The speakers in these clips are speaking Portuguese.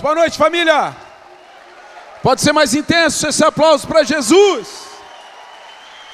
Boa noite família. Pode ser mais intenso esse aplauso para Jesus.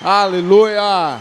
Aleluia.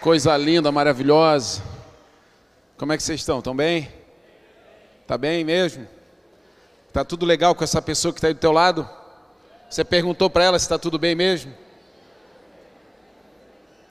Coisa linda, maravilhosa. Como é que vocês estão? Estão bem? Tá bem mesmo? Tá tudo legal com essa pessoa que está aí do teu lado? Você perguntou para ela se está tudo bem mesmo?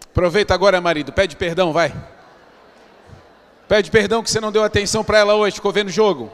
Aproveita agora, marido, pede perdão, vai. Pede perdão que você não deu atenção para ela hoje, ficou vendo o jogo.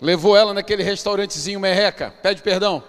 Levou ela naquele restaurantezinho merreca, pede perdão.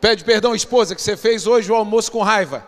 Pede perdão, esposa, que você fez hoje o almoço com raiva.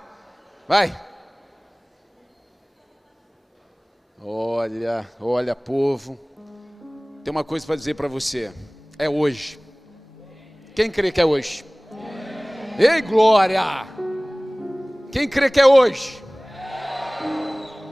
Vai. Olha, olha, povo. Tem uma coisa para dizer para você. É hoje. Quem crê que é hoje? Ei, glória! Quem crê que é hoje?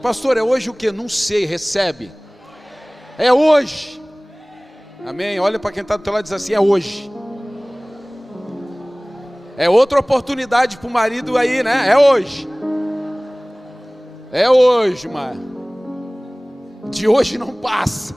Pastor, é hoje o que? Não sei, recebe. É hoje. Amém? Olha para quem está do teu lado e diz assim: é hoje. É outra oportunidade para o marido aí, né? É hoje. É hoje, mas de hoje não passa.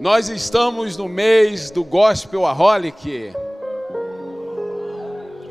Nós estamos no mês do Gospel Aholic.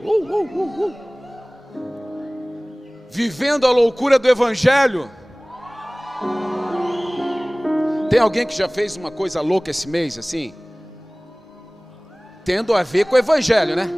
Uh, uh, uh, uh. Vivendo a loucura do Evangelho. Tem alguém que já fez uma coisa louca esse mês, assim? Tendo a ver com o Evangelho, né?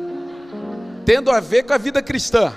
Tendo a ver com a vida cristã.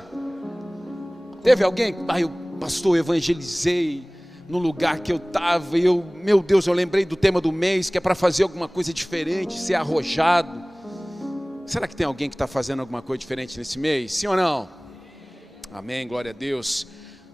Teve alguém? Ah, eu, pastor, evangelizei no lugar que eu estava e eu, meu Deus, eu lembrei do tema do mês, que é para fazer alguma coisa diferente, ser arrojado. Será que tem alguém que está fazendo alguma coisa diferente nesse mês? Sim ou não? Amém, glória a Deus.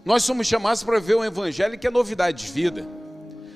Nós somos chamados para ver o Evangelho que é novidade de vida.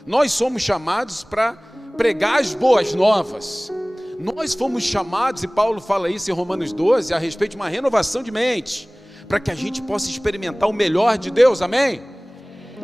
Nós somos chamados para pregar as boas novas. Nós fomos chamados, e Paulo fala isso em Romanos 12, a respeito de uma renovação de mente, para que a gente possa experimentar o melhor de Deus, amém?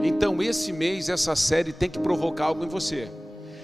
Então, esse mês, essa série tem que provocar algo em você,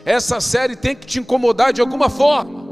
essa série tem que te incomodar de alguma forma,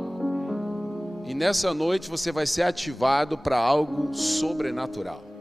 e nessa noite você vai ser ativado para algo sobrenatural.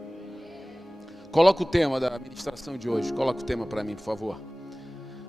Coloca o tema da ministração de hoje, coloca o tema para mim, por favor.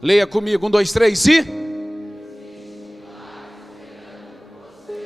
Leia comigo, um, dois, três e.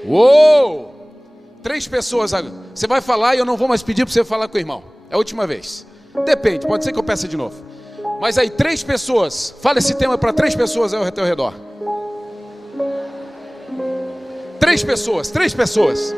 Uou! Três pessoas. Você vai falar e eu não vou mais pedir para você falar com o irmão. É a última vez. Depende, pode ser que eu peça de novo. Mas aí, três pessoas. Fala esse tema para três pessoas ao teu redor. Três pessoas, três pessoas.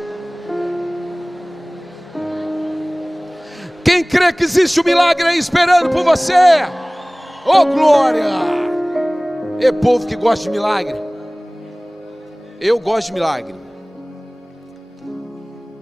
Quem crê que existe um milagre aí esperando por você? Oh glória! É povo que gosta de milagre. Eu gosto de milagre.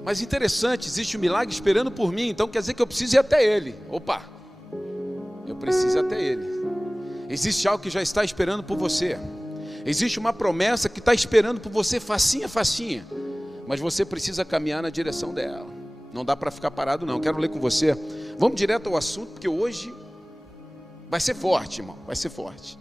Mas interessante, existe um milagre esperando por mim, então quer dizer que eu preciso ir até ele. Opa! Eu preciso ir até ele. Existe algo que já está esperando por você. Existe uma promessa que está esperando por você, facinha, facinha. Mas você precisa caminhar na direção dela. Não dá para ficar parado, não. Quero ler com você. Vamos direto ao assunto, porque hoje vai ser forte, irmão. Vai ser forte.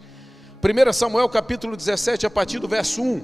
1 Samuel capítulo 17, a partir do verso 1.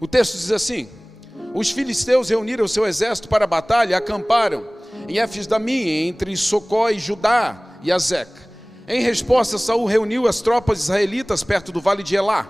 O texto diz assim: Os filisteus reuniram seu exército para a batalha acamparam em Éfes-Damim, entre Socó e Judá e Azeca. Em resposta, Saul reuniu as tropas israelitas perto do vale de Elá.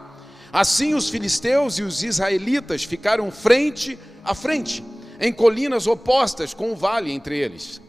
Assim, os filisteus e os israelitas ficaram frente a frente, em colinas opostas, com o vale entre eles.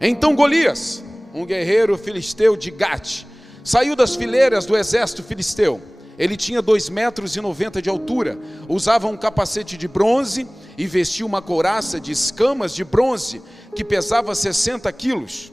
Então Golias, um guerreiro filisteu de Gate, saiu das fileiras do exército filisteu. Ele tinha dois metros e noventa de altura, usava um capacete de bronze e vestia uma couraça de escamas de bronze que pesava 60 quilos.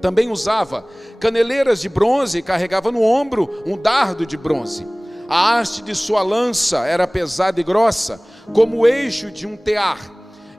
Também usava caneleiras de bronze e carregava no ombro um dardo de bronze. A haste de sua lança era pesada e grossa, como o eixo de um tear,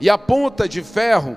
e a ponta de ferro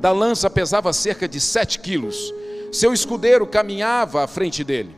da lança pesava cerca de sete quilos. Seu escudeiro caminhava à frente dele.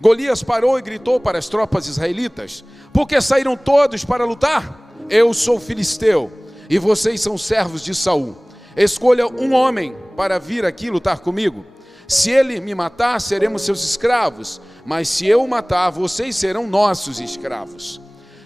Golias parou e gritou para as tropas israelitas: Por que saíram todos para lutar? Eu sou filisteu e vocês são servos de Saul. Escolha um homem para vir aqui lutar comigo. Se ele me matar, seremos seus escravos, mas se eu o matar, vocês serão nossos escravos.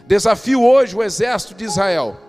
Desafio hoje o exército de Israel.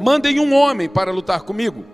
Mandem um homem para lutar comigo.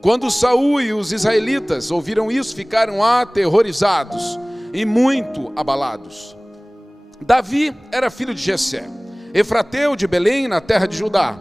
Quando Saul e os israelitas ouviram isso, ficaram aterrorizados e muito abalados. Davi era filho de Jessé, efrateu de Belém, na terra de Judá.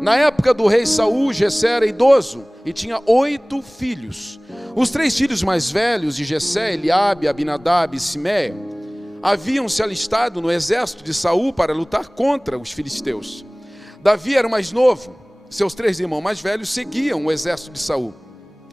Na época do rei Saul, Jessé era idoso e tinha oito filhos. Os três filhos mais velhos de Jessé, Eliabe, Abinadab e Simeia, haviam se alistado no exército de Saul para lutar contra os filisteus. Davi era o mais novo, seus três irmãos mais velhos seguiam o exército de Saul,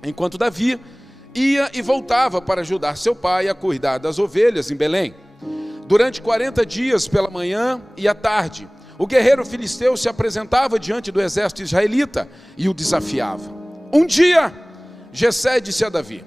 enquanto Davi ia e voltava para ajudar seu pai a cuidar das ovelhas em Belém. Durante 40 dias pela manhã e à tarde, o guerreiro filisteu se apresentava diante do exército israelita e o desafiava. Um dia, Jessé disse a Davi: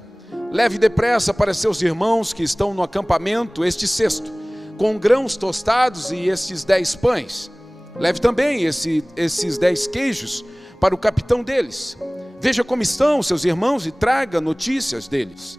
Leve depressa para seus irmãos que estão no acampamento este cesto, com grãos tostados e estes dez pães. Leve também esse, esses dez queijos para o capitão deles. Veja como estão seus irmãos e traga notícias deles.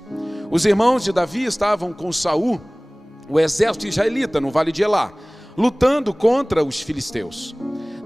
Os irmãos de Davi estavam com Saul, o exército israelita, no vale de Elá, lutando contra os filisteus.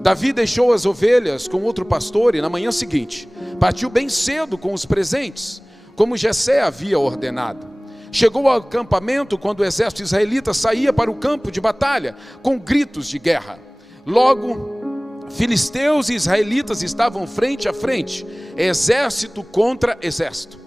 Davi deixou as ovelhas com outro pastor e na manhã seguinte partiu bem cedo com os presentes, como Jessé havia ordenado. Chegou ao acampamento quando o exército israelita saía para o campo de batalha com gritos de guerra. Logo, filisteus e israelitas estavam frente a frente, exército contra exército.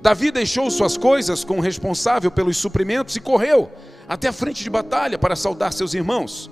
Davi deixou suas coisas com o responsável pelos suprimentos e correu até a frente de batalha para saudar seus irmãos.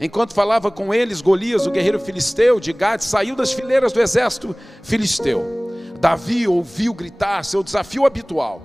Enquanto falava com eles, Golias, o guerreiro filisteu de Gade, saiu das fileiras do exército filisteu. Davi ouviu gritar seu desafio habitual.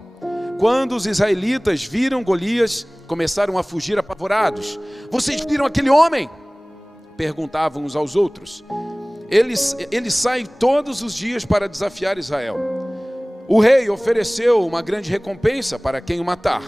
Quando os israelitas viram Golias, começaram a fugir apavorados. Vocês viram aquele homem? Perguntavam uns aos outros. Ele, ele sai todos os dias para desafiar Israel. O rei ofereceu uma grande recompensa para quem o matar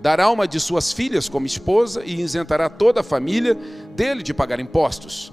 dará uma de suas filhas como esposa e isentará toda a família dele de pagar impostos.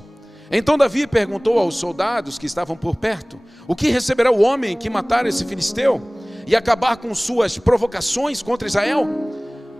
Então Davi perguntou aos soldados que estavam por perto: O que receberá o homem que matar esse filisteu e acabar com suas provocações contra Israel?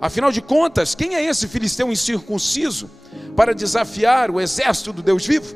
Afinal de contas, quem é esse filisteu incircunciso para desafiar o exército do Deus vivo?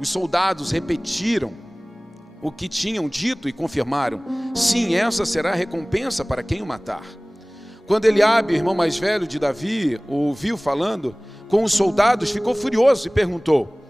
Os soldados repetiram o que tinham dito e confirmaram: Sim, essa será a recompensa para quem o matar. Quando Eliabe, irmão mais velho de Davi, o ouviu falando com os soldados, ficou furioso e perguntou: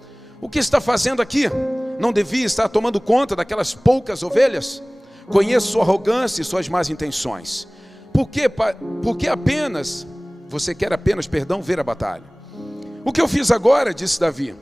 O que está fazendo aqui? Não devia estar tomando conta daquelas poucas ovelhas? Conheço sua arrogância e suas más intenções. Por que, por que apenas você quer apenas, perdão, ver a batalha? O que eu fiz agora, disse Davi.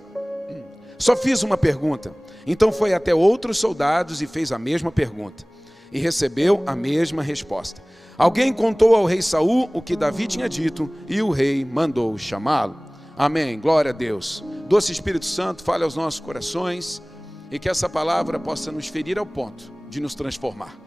Só fiz uma pergunta. Então foi até outros soldados e fez a mesma pergunta. E recebeu a mesma resposta. Alguém contou ao rei Saul o que Davi tinha dito e o rei mandou chamá-lo. Amém. Glória a Deus. Doce Espírito Santo, fale aos nossos corações e que essa palavra possa nos ferir ao ponto de nos transformar.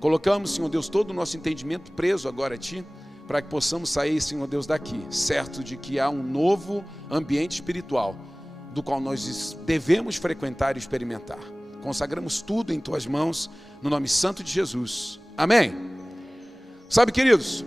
Colocamos, Senhor Deus, todo o nosso entendimento preso agora a Ti, para que possamos sair, Senhor Deus, daqui, certo de que há um novo ambiente espiritual, do qual nós devemos frequentar e experimentar. Consagramos tudo em Tuas mãos, no nome santo de Jesus. Amém. Sabe, queridos,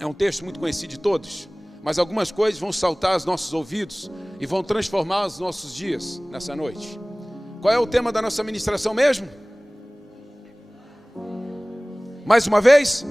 é um texto muito conhecido de todos, mas algumas coisas vão saltar aos nossos ouvidos e vão transformar os nossos dias nessa noite. Qual é o tema da nossa ministração mesmo? Mais uma vez?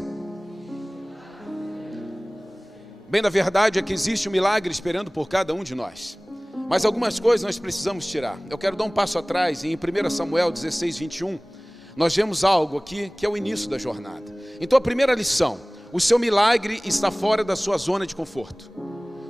Bem, na verdade é que existe um milagre esperando por cada um de nós. Mas algumas coisas nós precisamos tirar. Eu quero dar um passo atrás em 1 Samuel 16, 21 nós vemos algo aqui que é o início da jornada. Então, a primeira lição: o seu milagre está fora da sua zona de conforto.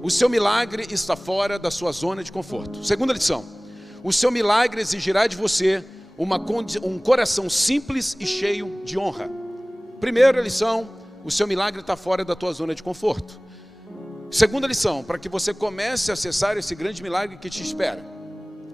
O seu milagre está fora da sua zona de conforto. Segunda lição: o seu milagre exigirá de você uma, um coração simples e cheio de honra. Primeira lição: o seu milagre está fora da tua zona de conforto. Segunda lição: para que você comece a acessar esse grande milagre que te espera,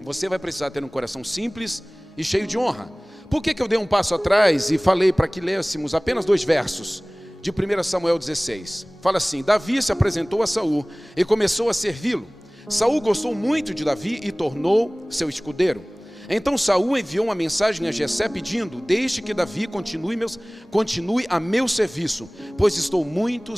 você vai precisar ter um coração simples e cheio de honra. Por que, que eu dei um passo atrás e falei para que lêssemos apenas dois versos de 1 Samuel 16? Fala assim: Davi se apresentou a Saul e começou a servi-lo. Saul gostou muito de Davi e tornou seu escudeiro. Então Saul enviou uma mensagem a Jessé pedindo: Deixe que Davi continue, meus, continue a meu serviço, pois estou muito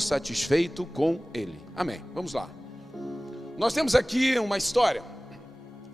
satisfeito com ele. Amém. Vamos lá. Nós temos aqui uma história.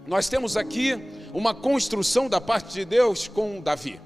Nós temos aqui uma construção da parte de Deus com Davi.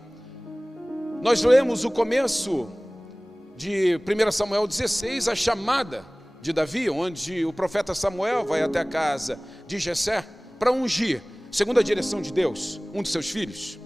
Nós lemos o começo de 1 Samuel 16, a chamada de Davi, onde o profeta Samuel vai até a casa de Jessé para ungir, segundo a direção de Deus, um de seus filhos.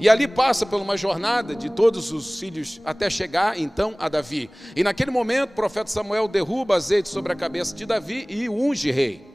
E ali passa por uma jornada de todos os filhos até chegar então a Davi. E naquele momento o profeta Samuel derruba azeite sobre a cabeça de Davi e unge rei.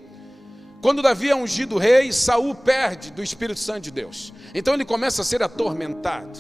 Quando Davi é ungido rei, Saul perde do Espírito Santo de Deus. Então ele começa a ser atormentado.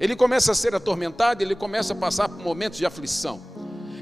Ele começa a ser atormentado, ele começa a passar por momentos de aflição.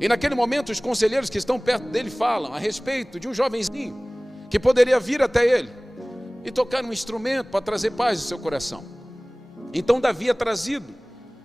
E naquele momento os conselheiros que estão perto dele falam a respeito de um jovenzinho que poderia vir até ele e tocar um instrumento para trazer paz ao seu coração. Então Davi é trazido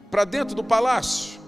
para dentro do palácio.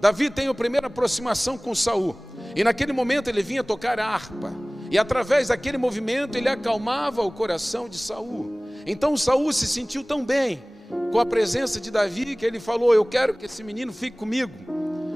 Davi tem a primeira aproximação com Saul. E naquele momento ele vinha tocar a harpa. E através daquele movimento ele acalmava o coração de Saul. Então Saul se sentiu tão bem com a presença de Davi que ele falou: "Eu quero que esse menino fique comigo".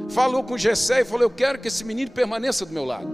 Falou com Jessé e falou: "Eu quero que esse menino permaneça do meu lado".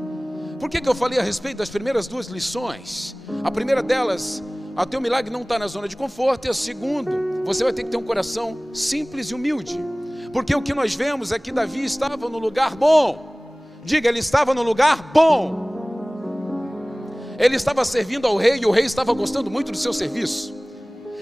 Por que, que eu falei a respeito das primeiras duas lições? A primeira delas, o teu milagre não está na zona de conforto, e a segunda, você vai ter que ter um coração simples e humilde. Porque o que nós vemos é que Davi estava no lugar bom. Diga, ele estava no lugar bom. Ele estava servindo ao rei e o rei estava gostando muito do seu serviço.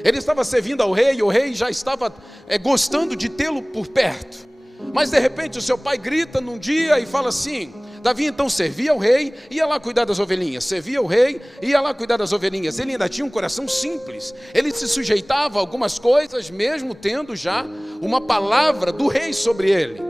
Ele estava servindo ao rei e o rei já estava é, gostando de tê-lo por perto. Mas de repente o seu pai grita num dia e fala assim: Davi então servia ao rei, ia lá cuidar das ovelhinhas, servia ao rei, ia lá cuidar das ovelhinhas. Ele ainda tinha um coração simples, ele se sujeitava a algumas coisas, mesmo tendo já uma palavra do rei sobre ele.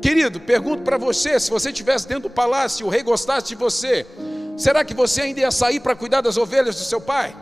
Querido, pergunto para você: se você estivesse dentro do palácio e o rei gostasse de você, será que você ainda ia sair para cuidar das ovelhas do seu pai?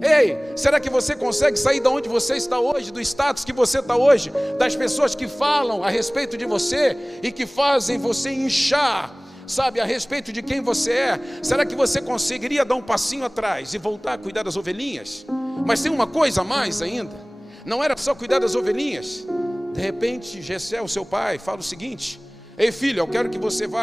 Ei, será que você consegue sair da onde você está hoje, do status que você está hoje, das pessoas que falam a respeito de você e que fazem você inchar, sabe, a respeito de quem você é? Será que você conseguiria dar um passinho atrás e voltar a cuidar das ovelhinhas? Mas tem uma coisa a mais ainda: não era só cuidar das ovelhinhas. De repente, Gessé, o seu pai, fala o seguinte: Ei filho, eu quero que você vá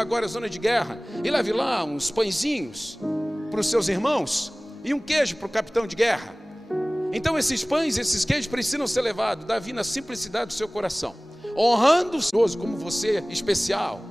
agora à zona de guerra e leve lá uns pãezinhos para os seus irmãos e um queijo para o capitão de guerra. Então esses pães, esses queijos precisam ser levados, Davi, na simplicidade do seu coração, honrando o Senhor como você especial.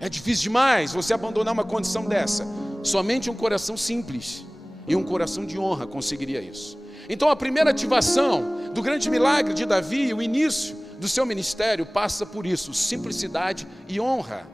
É difícil demais você abandonar uma condição dessa. Somente um coração simples e um coração de honra conseguiria isso. Então a primeira ativação do grande milagre de Davi, o início do seu ministério, passa por isso: simplicidade e honra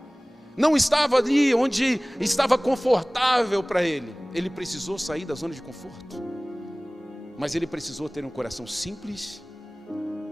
não estava ali onde estava confortável para ele. Ele precisou sair da zona de conforto. Mas ele precisou ter um coração simples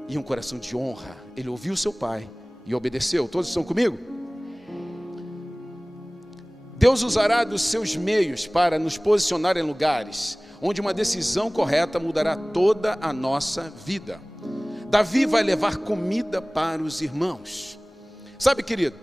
e um coração de honra. Ele ouviu seu pai e obedeceu. Todos estão comigo? Deus usará dos seus meios para nos posicionar em lugares onde uma decisão correta mudará toda a nossa vida. Davi vai levar comida para os irmãos. Sabe, querido,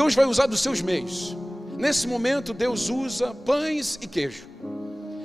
Deus vai usar dos seus meios. Nesse momento, Deus usa pães e queijo.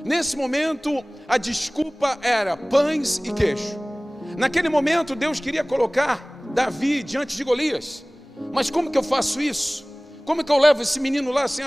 Nesse momento, a desculpa era pães e queijo. Naquele momento, Deus queria colocar Davi diante de Golias. Mas como que eu faço isso? Como que eu levo esse menino lá sem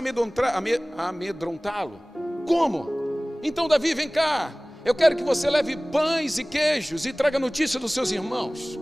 amedrontá-lo? Como? Então, Davi, vem cá. Eu quero que você leve pães e queijos e traga notícia dos seus irmãos.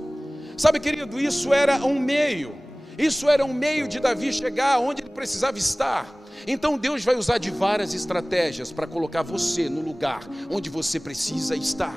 Sabe, querido, isso era um meio isso era um meio de Davi chegar onde ele precisava estar. Então Deus vai usar de várias estratégias para colocar você no lugar onde você precisa estar.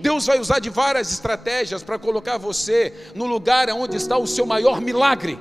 Deus vai usar de várias estratégias para colocar você no lugar onde está o seu maior milagre.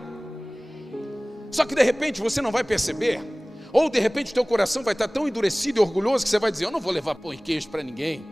Só que de repente você não vai perceber, ou de repente o teu coração vai estar tão endurecido e orgulhoso que você vai dizer: Eu não vou levar pão e queijo para ninguém.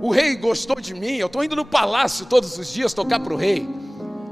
O rei gostou de mim, eu estou indo no palácio todos os dias tocar para o rei.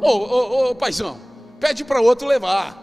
Ô, ô, ô, paizão, pede para outro levar.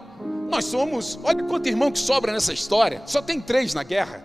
Nós somos, olha quanto irmão que sobra nessa história, só tem três na guerra.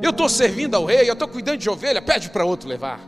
Eu estou servindo ao rei, eu estou cuidando de ovelha, pede para outro levar.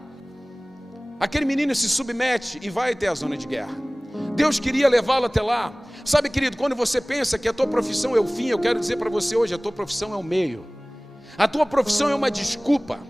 Aquele menino se submete e vai até a zona de guerra. Deus queria levá-lo até lá. Sabe, querido, quando você pensa que a tua profissão é o fim, eu quero dizer para você hoje: a tua profissão é o meio. A tua profissão é uma desculpa.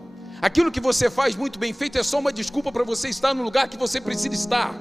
Aquilo que você faz muito bem feito é só uma desculpa para você estar no lugar que você precisa estar.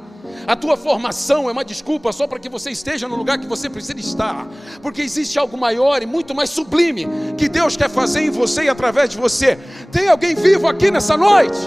A tua formação é uma desculpa só para que você esteja no lugar que você precisa estar, porque existe algo maior e muito mais sublime que Deus quer fazer em você e através de você. Tem alguém vivo aqui nessa noite?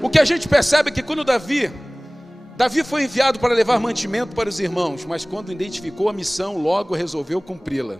O que a gente percebe é que quando Davi Davi foi enviado para levar mantimento para os irmãos, mas quando identificou a missão, logo resolveu cumpri-la.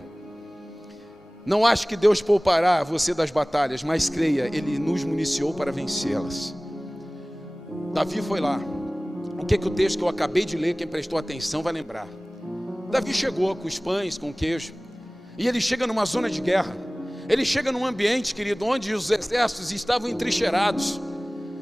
Não acho que Deus poupará você das batalhas, mas creia, Ele nos municiou para vencê-las. Davi foi lá. O que, é que o texto que eu acabei de ler, quem prestou atenção vai lembrar. Davi chegou com os pães, com o queijo, e ele chega numa zona de guerra. Ele chega num ambiente, querido, onde os exércitos estavam entrincheirados.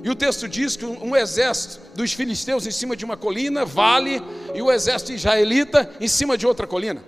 E o texto diz que um, exército dos filisteus em cima de uma colina, vale, e o exército israelita em cima de outra colina.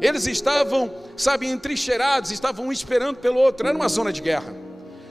Eles estavam, sabe, entrincheirados, estavam esperando pelo outro, era uma zona de guerra.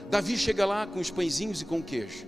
Davi chega lá com os pãezinhos e com o queijo.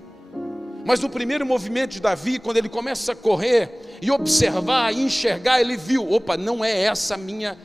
Mas no primeiro movimento de Davi, quando ele começa a correr e observar e enxergar, ele viu: opa, não é essa a minha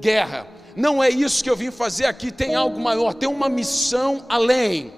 guerra, não é isso que eu vim fazer aqui, tem algo maior, tem uma missão além,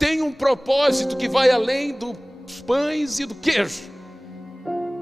tem um propósito que vai além dos pães e do queijo.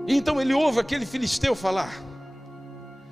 Então ele ouve aquele filisteu falar.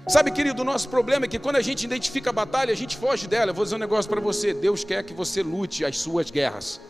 Sabe, querido, o nosso problema é que quando a gente identifica a batalha, a gente foge dela. Eu vou dizer um negócio para você: Deus quer que você lute as suas guerras.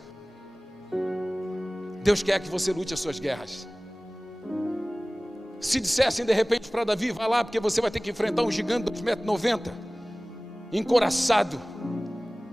Deus quer que você lute as suas guerras. Se dissessem de repente para Davi, vá lá, porque você vai ter que enfrentar um gigante de 2,90m, encoraçado,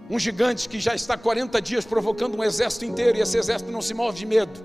um gigante que já está 40 dias provocando um exército inteiro, e esse exército não se move de medo,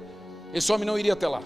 esse homem não iria até lá.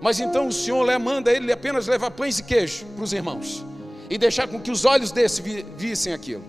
Mas então o Senhor manda ele apenas levar pães e queijo para os irmãos e deixar com que os olhos desse vissem aquilo.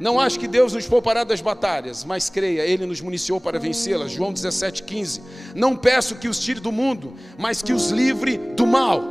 Não acho que Deus nos poupará das batalhas, mas creia, Ele nos municiou para vencê-las. João 17,15. Não peço que os tire do mundo, mas que os livre do mal.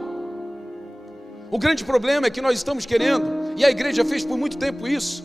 O grande problema é que nós estamos querendo, e a igreja fez por muito tempo isso.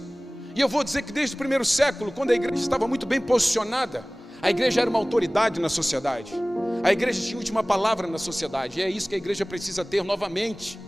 E eu vou dizer que desde o primeiro século, quando a igreja estava muito bem posicionada, a igreja era uma autoridade na sociedade. A igreja tinha última palavra na sociedade, e é isso que a igreja precisa ter novamente.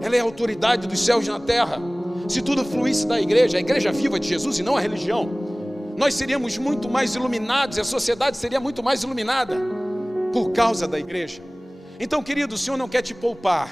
Ela é a autoridade dos céus na terra. Se tudo fluísse da igreja, a igreja viva de Jesus e não a religião, nós seríamos muito mais iluminados e a sociedade seria muito mais iluminada por causa da igreja. Então, querido, o Senhor não quer te poupar.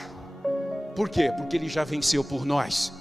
Por quê? Porque Ele já venceu por nós.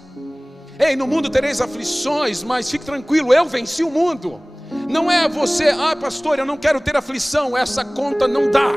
Ei, no mundo tereis aflições, mas fique tranquilo, eu venci o mundo. Não é você, ah, pastor, eu não quero ter aflição, essa conta não dá.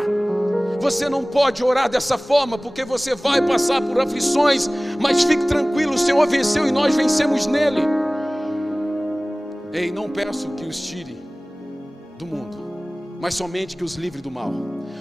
Você não pode orar dessa forma, porque você vai passar por aflições, mas fique tranquilo, o Senhor venceu e nós vencemos nele. Ei, não peço que os tire do mundo, mas somente que os livre do mal.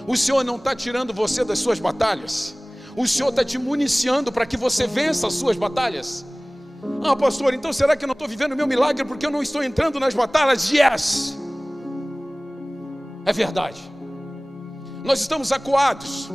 O Senhor não está tirando você das suas batalhas, o Senhor está te municiando para que você vença as suas batalhas. Ah, pastor, então será que eu não estou vivendo o meu milagre porque eu não estou entrando nas batalhas? Yes! É verdade. Nós estamos acuados.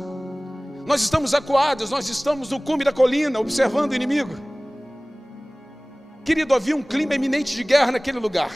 Nós estamos acuados, nós estamos no cume da colina, observando o inimigo. Querido, havia um clima eminente de guerra naquele lugar.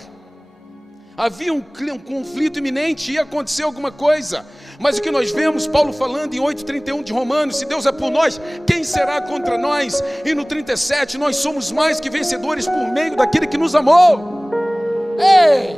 Havia um, um conflito iminente, ia acontecer alguma coisa. Mas o que nós vemos Paulo falando em 8:31 de Romanos, se Deus é por nós, quem será contra nós? E no 37, nós somos mais que vencedores por meio daquele que nos amou. Ei!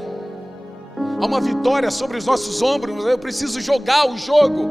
Há uma vitória sobre os nossos ombros, eu preciso jogar o jogo.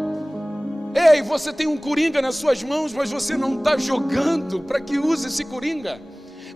Ei, você tem um coringa nas suas mãos, mas você não está jogando. Para que use esse coringa?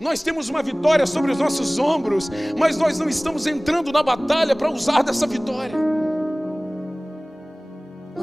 Nós temos uma vitória sobre os nossos ombros, mas nós não estamos entrando na batalha para usar dessa vitória.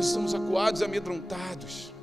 Nós estamos acuados e amedrontados.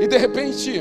E de repente,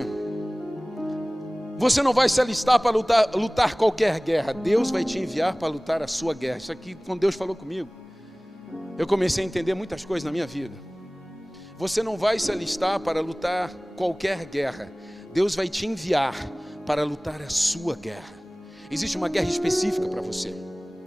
você não vai se alistar para lutar, lutar qualquer guerra. Deus vai te enviar para lutar a sua guerra. Isso aqui, quando Deus falou comigo, eu comecei a entender muitas coisas na minha vida. Você não vai se alistar para lutar qualquer guerra. Deus vai te enviar para lutar a sua guerra. Existe uma guerra específica para você.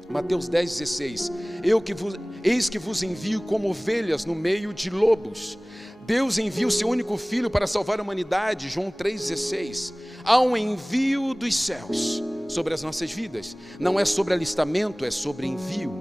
Mateus 10, 16. Eu que vos, eis que vos envio como ovelhas no meio de lobos. Deus envia o seu único filho para salvar a humanidade, João 3,16. Há um envio dos céus sobre as nossas vidas. Não é sobre alistamento, é sobre envio.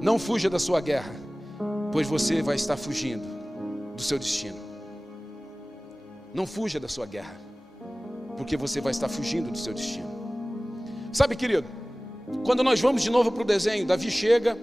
Não fuja da sua guerra, pois você vai estar fugindo do seu destino. Não fuja da sua guerra, porque você vai estar fugindo do seu destino. Sabe, querido, quando nós vamos de novo para o desenho, Davi chega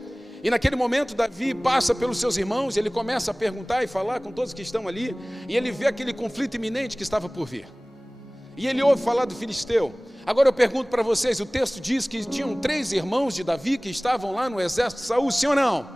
e naquele momento Davi passa pelos seus irmãos, ele começa a perguntar e falar com todos que estão ali, e ele vê aquele conflito iminente que estava por vir. E ele ouve falar do filisteu. Agora eu pergunto para vocês: o texto diz que tinham três irmãos de Davi que estavam lá no exército de Saul, sim ou não?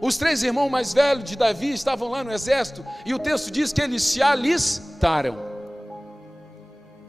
Os três irmãos mais velhos de Davi estavam lá no exército, e o texto diz que eles se alistaram.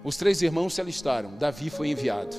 Os três irmãos se alistaram, Davi foi enviado.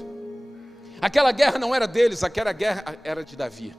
Aquela guerra não era deles, aquela guerra era de Davi.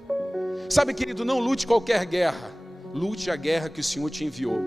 Sabe, querido, não lute qualquer guerra, lute a guerra que o Senhor te enviou.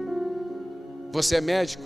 Você é médico,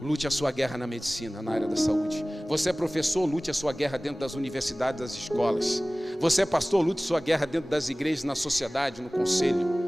lute a sua guerra na medicina, na área da saúde. Você é professor, lute a sua guerra dentro das universidades, das escolas. Você é pastor, lute sua guerra dentro das igrejas, na sociedade, no conselho.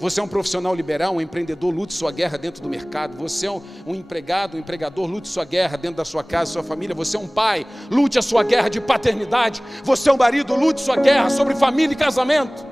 Você é um profissional liberal, um empreendedor, lute sua guerra dentro do mercado. Você é um, um, empregado, um empregador, lute sua guerra dentro da sua casa, sua família. Você é um pai, lute a sua guerra de paternidade. Você é um marido, lute sua guerra sobre família e casamento.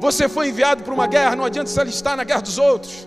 Você foi enviado para uma guerra, não adianta se alistar na guerra dos outros.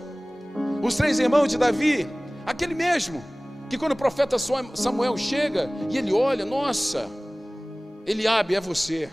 Os três irmãos de Davi, aquele mesmo, que quando o profeta Samuel chega e ele olha, nossa, Eliabe é você.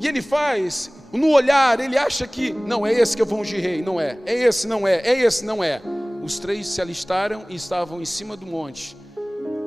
E ele faz, no olhar, ele acha que, não, é esse que eu vou ungir rei, não é, é esse, não é, é esse, não é. Os três se alistaram e estavam em cima do monte,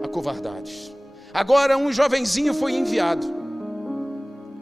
acovardados. Agora um jovenzinho foi enviado.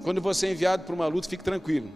Quando você é enviado para uma luta, fique tranquilo.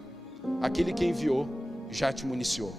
Aquele que enviou já te municiou.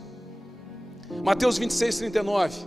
Mateus 26, 39.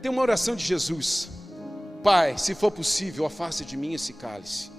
Tem uma oração de Jesus. Pai, se for possível, afaste de mim esse cálice.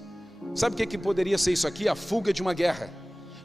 Sabe o que, que poderia ser isso aqui? A fuga de uma guerra.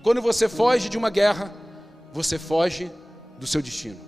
Quando você foge de uma guerra, você foge do seu destino.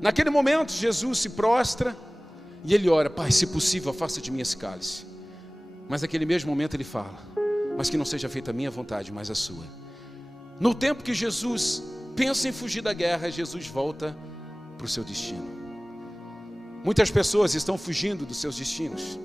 Naquele momento, Jesus se prostra e ele ora: Pai, se possível, afasta de mim esse cálice. Mas naquele mesmo momento ele fala: Mas que não seja feita a minha vontade, mas a sua. No tempo que Jesus pensa em fugir da guerra, Jesus volta para o seu destino. Muitas pessoas estão fugindo dos seus destinos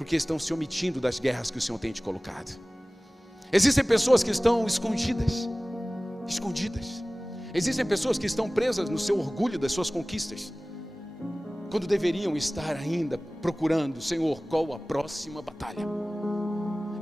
porque estão se omitindo das guerras que o Senhor tem te colocado. Existem pessoas que estão escondidas, escondidas. Existem pessoas que estão presas no seu orgulho das suas conquistas, quando deveriam estar ainda procurando, Senhor, qual a próxima batalha?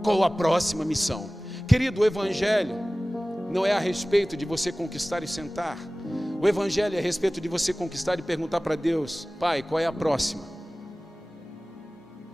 Qual a próxima missão? Querido, o Evangelho não é a respeito de você conquistar e sentar. O Evangelho é a respeito de você conquistar e perguntar para Deus: Pai, qual é a próxima?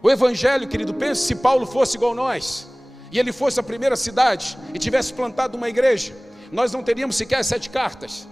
O Evangelho, querido, pense se Paulo fosse igual nós, e ele fosse a primeira cidade e tivesse plantado uma igreja, nós não teríamos sequer sete cartas.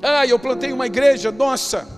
Ah, eu plantei uma igreja, nossa,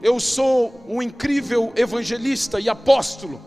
eu sou um incrível evangelista e apóstolo,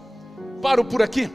paro por aqui.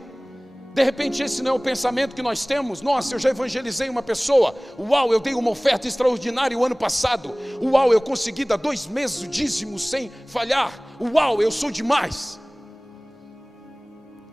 De repente, esse não é o pensamento que nós temos. Nossa, eu já evangelizei uma pessoa. Uau, eu dei uma oferta extraordinária o ano passado. Uau, eu consegui dar dois meses o dízimo sem falhar. Uau, eu sou demais.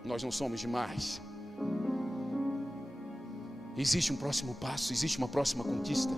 Nós não somos demais. Existe um próximo passo, existe uma próxima conquista.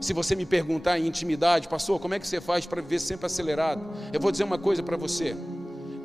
Se você me perguntar em intimidade, pastor, como é que você faz para viver sempre acelerado? Eu vou dizer uma coisa para você.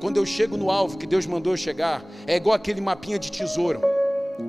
Quando eu chego no alvo que Deus mandou eu chegar, é igual aquele mapinha de tesouro.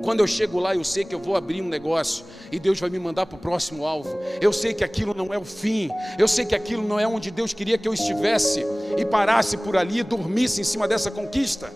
Quando eu chego lá, eu sei que eu vou abrir um negócio e Deus vai me mandar para o próximo alvo. Eu sei que aquilo não é o fim, eu sei que aquilo não é onde Deus queria que eu estivesse e parasse por ali e dormisse em cima dessa conquista.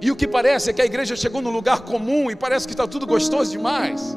E o que parece é que a igreja chegou num lugar comum e parece que está tudo gostoso demais.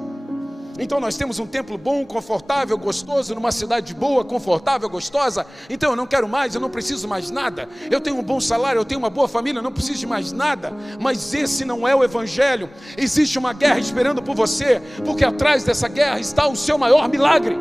Então nós temos um templo bom, confortável, gostoso, numa cidade boa, confortável, gostosa. Então eu não quero mais, eu não preciso mais nada. Eu tenho um bom salário, eu tenho uma boa família, eu não preciso de mais nada. Mas esse não é o evangelho. Existe uma guerra esperando por você, porque atrás dessa guerra está o seu maior milagre.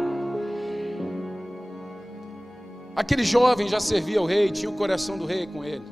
Aquele jovem já servia ao rei, tinha o coração do rei com ele.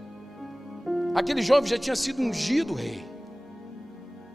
Aquele jovem já tinha sido ungido rei.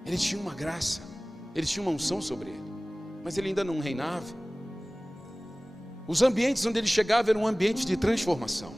Ele tinha uma graça, ele tinha uma unção sobre ele mas ele ainda não reinava. Os ambientes onde ele chegava eram ambientes de transformação.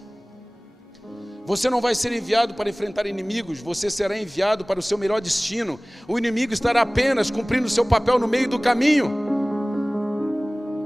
Você não vai ser enviado para enfrentar inimigos, você será enviado para o seu melhor destino. O inimigo estará apenas cumprindo seu papel no meio do caminho.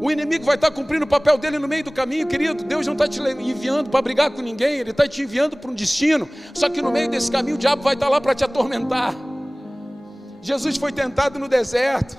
O inimigo vai estar cumprindo o papel dele no meio do caminho, querido. Deus não está te enviando para brigar com ninguém, Ele está te enviando para um destino. Só que no meio desse caminho o diabo vai estar lá para te atormentar. Jesus foi tentado no deserto.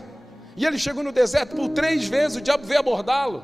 E ele chegou no deserto por três vezes, o diabo veio abordá-lo.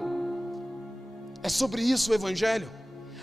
É sobre isso o Evangelho.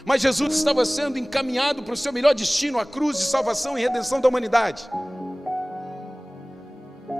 Mas Jesus estava sendo encaminhado para o seu melhor destino, a cruz de salvação e redenção da humanidade.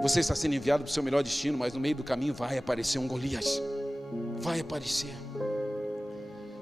Você está sendo enviado para o seu melhor destino, mas no meio do caminho vai aparecer um Golias. Vai aparecer.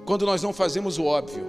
quando nós não fazemos o óbvio,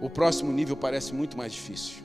o próximo nível parece muito mais difícil.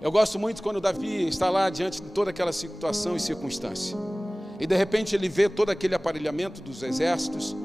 Eu gosto muito quando Davi está lá diante de toda aquela situação e circunstância. E de repente ele vê todo aquele aparelhamento dos exércitos,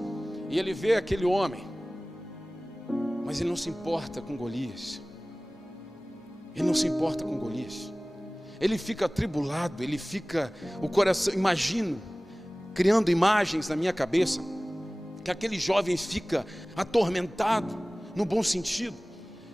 e ele vê aquele homem, mas ele não se importa com Golias. Ele não se importa com Golias. Ele fica atribulado, ele fica, o coração, imagino, criando imagens na minha cabeça, que aquele jovem fica atormentado, no bom sentido,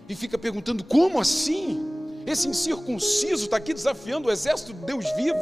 e fica perguntando: como assim? Esse incircunciso está aqui desafiando o exército de Deus vivo.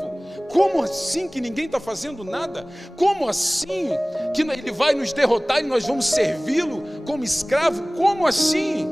Como assim que ninguém está fazendo nada? Como assim que ele vai nos derrotar e nós vamos servi-lo como escravo? Como assim?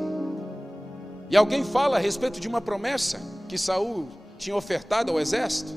E alguém fala a respeito de uma promessa que Saul tinha ofertado ao exército.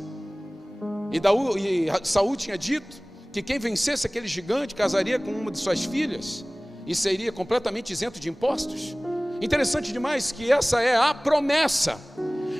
E, Daú, e Saul tinha dito que quem vencesse aquele gigante casaria com uma de suas filhas e seria completamente isento de impostos. Interessante demais que essa é a promessa.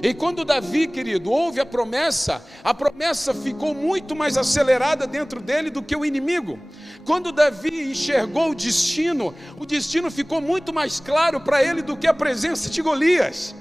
E quando Davi, querido, ouve a promessa, a promessa ficou muito mais acelerada dentro dele do que o inimigo. Quando Davi enxergou o destino, o destino ficou muito mais claro para ele do que a presença de Golias.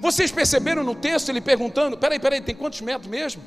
Vocês perceberam no texto ele perguntando: peraí, peraí, tem quantos metros mesmo?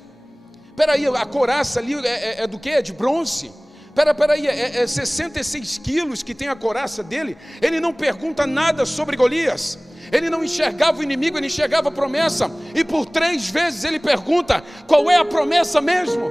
Peraí, a coraça ali é, é, é do que? É de bronze? Espera, espera aí, é, é 66 quilos que tem a coraça dele. Ele não pergunta nada sobre Golias. Ele não enxergava o inimigo, ele enxergava a promessa. E por três vezes ele pergunta: qual é a promessa mesmo?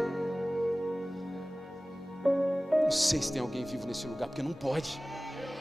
Não sei se tem alguém vivo nesse lugar, porque não pode.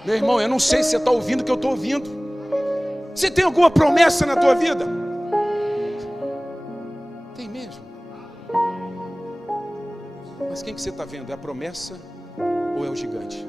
Meu irmão, eu não sei se você está ouvindo o que eu estou ouvindo. Você tem alguma promessa na tua vida? Tem mesmo. Mas quem que você está vendo? É a promessa ou é o gigante?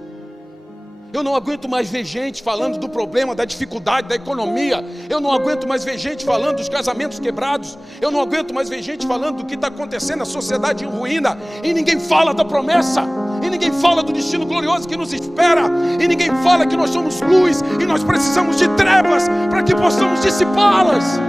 Eu não aguento mais ver gente falando do problema, da dificuldade, da economia. Eu não aguento mais ver gente falando dos casamentos quebrados. Eu não aguento mais ver gente falando do que está acontecendo na sociedade em ruína. E ninguém fala da promessa. E ninguém fala do destino glorioso que nos espera. E ninguém fala que nós somos luz e nós precisamos de trevas para que possamos dissipá-las.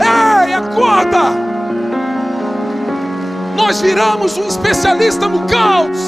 Ei, acorda! Nós viramos um especialista no caos.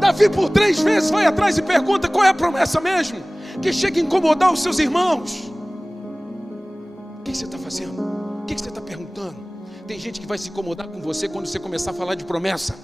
Davi, por três vezes, vai atrás e pergunta qual é a promessa mesmo, que chega a incomodar os seus irmãos. O que você está fazendo? O que você está perguntando? Tem gente que vai se incomodar com você quando você começar a falar de promessa.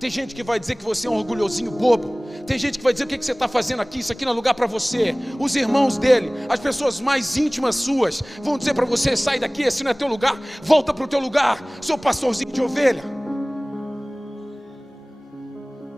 Tem gente que vai dizer que você é um orgulhosinho bobo. Tem gente que vai dizer o que, que você está fazendo aqui, isso aqui não é lugar para você. Os irmãos dele, as pessoas mais íntimas suas, vão dizer para você: sai daqui, esse não é teu lugar, volta para o teu lugar, seu pastorzinho de ovelha.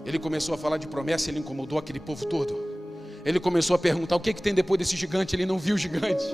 Ele começou a falar de promessa, ele incomodou aquele povo todo. Ele começou a perguntar o que, que tem depois desse gigante. Ele não viu o gigante.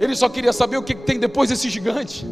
Ele só queria saber o que, que tem depois desse gigante.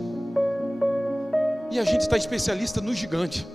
E a gente está especialista no gigante.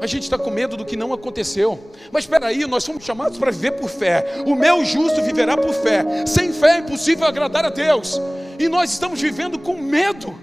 A gente está com medo do que não aconteceu. Mas espera aí, nós somos chamados para viver por fé. O meu justo viverá por fé. Sem fé é impossível agradar a Deus. E nós estamos vivendo com medo.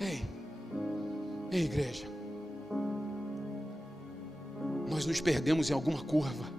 Ei, ei, igreja. Nós nos perdemos em alguma curva.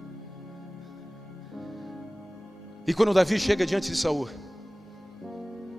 E quando Davi chega diante de Saul,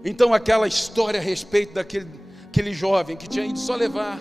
então aquela história a respeito daquele aquele jovem que tinha ido só levar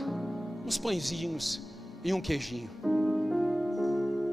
uns pãezinhos e um queijinho.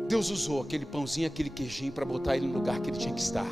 Deus usou aquele pãozinho, aquele queijinho para botar ele no lugar que ele tinha que estar.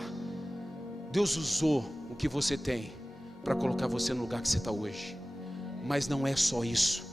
Deus usou o que você tem para colocar você no lugar que você está hoje. Mas não é só isso.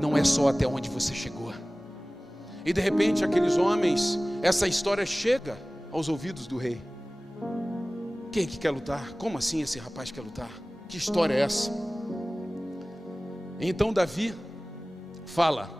Não é só até onde você chegou. E de repente aqueles homens, essa história chega aos ouvidos do rei. Quem que quer lutar? Como assim esse rapaz quer lutar? Que história é essa? Então Davi fala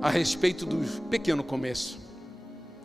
a respeito do pequeno começo.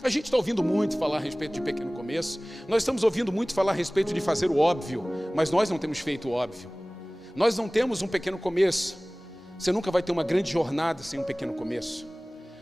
A gente está ouvindo muito falar a respeito de pequeno começo, nós estamos ouvindo muito falar a respeito de fazer o óbvio, mas nós não temos feito o óbvio. Nós não temos um pequeno começo. Você nunca vai ter uma grande jornada sem um pequeno começo.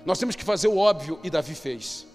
Nós temos que fazer o óbvio e Davi fez.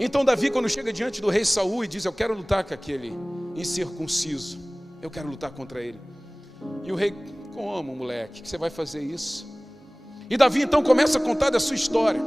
Então Davi, quando chega diante do rei Saul e diz: Eu quero lutar com aquele incircunciso, eu quero lutar contra ele. E o rei, como moleque, que você vai fazer isso? E Davi então começa a contar da sua história.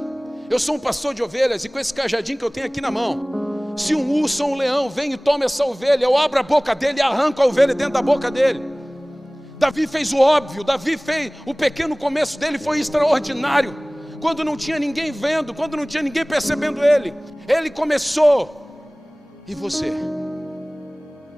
Eu sou um pastor de ovelhas e com esse cajadinho que eu tenho aqui na mão, se um urso ou um leão vem e toma essa ovelha, eu abro a boca dele e arranco a ovelha dentro da boca dele. Davi fez o óbvio, Davi fez, o pequeno começo dele foi extraordinário. Quando não tinha ninguém vendo, quando não tinha ninguém percebendo ele, ele começou. E você?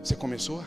Você começou?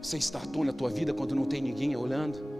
Você startou na tua vida quando não tem ninguém olhando?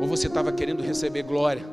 Ou você estava querendo receber glória?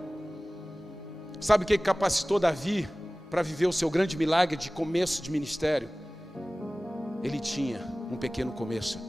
Sabe o que capacitou Davi para viver o seu grande milagre de começo de ministério? Ele tinha um pequeno começo.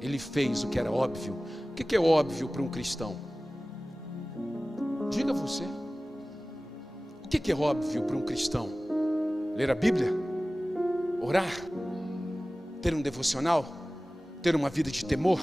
Ele fez o que era óbvio. O que é óbvio para um cristão? Diga você. O que é óbvio para um cristão? Ler a Bíblia? Orar? Ter um devocional? Ter uma vida de temor?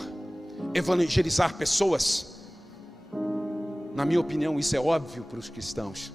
Evangelizar pessoas? Na minha opinião, isso é óbvio para os cristãos.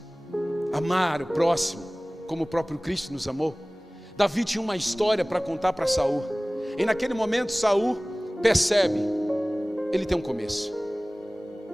Amar o próximo, como o próprio Cristo nos amou. Davi tinha uma história para contar para Saul. E naquele momento Saul percebe, ele tem um começo.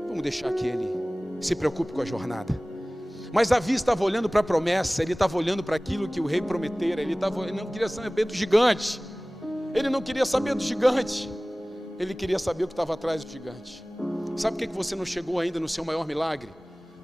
Vamos deixar que ele se preocupe com a jornada. Mas Davi estava olhando para a promessa, ele estava olhando para aquilo que o rei prometera, ele, estava, ele não queria saber do gigante, ele não queria saber do gigante, ele queria saber o que estava atrás do gigante. Sabe por que você não chegou ainda no seu maior milagre?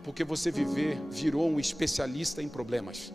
Porque você viver, virou um especialista em problemas.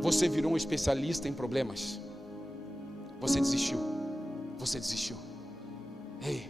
Você virou um especialista em problemas. Você desistiu. Você desistiu. Ei,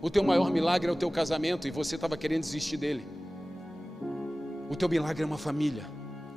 o teu maior milagre é o teu casamento e você estava querendo desistir dele. O teu milagre é uma família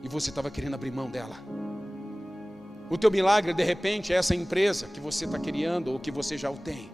e você estava querendo abrir mão dela. O teu milagre, de repente, é essa empresa que você está criando ou que você já o tem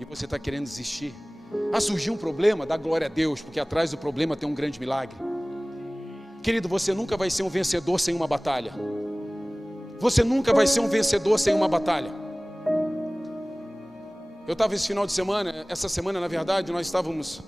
e você está querendo desistir. Ah, surgiu um problema, dá glória a Deus, porque atrás do problema tem um grande milagre. Querido, você nunca vai ser um vencedor sem uma batalha. Você nunca vai ser um vencedor sem uma batalha. Eu estava esse final de semana, essa semana na verdade, nós estávamos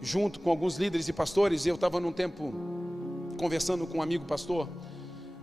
junto com alguns líderes e pastores, e eu estava num tempo conversando com um amigo pastor,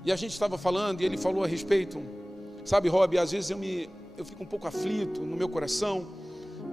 e a gente estava falando, e ele falou a respeito, sabe, Rob, às vezes eu me eu fico um pouco aflito no meu coração,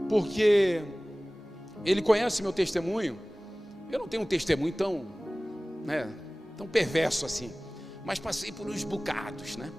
porque ele conhece meu testemunho. Eu não tenho um testemunho tão, né, tão perverso assim, mas passei por uns bocados, né?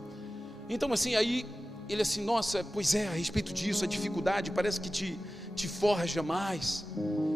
Então assim, aí ele assim, nossa, pois é, a respeito disso, a dificuldade parece que te, te forja mais.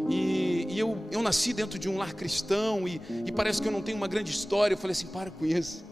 E, e eu, eu nasci dentro de um lar cristão e, e parece que eu não tenho uma grande história. Eu falei assim, para com isso.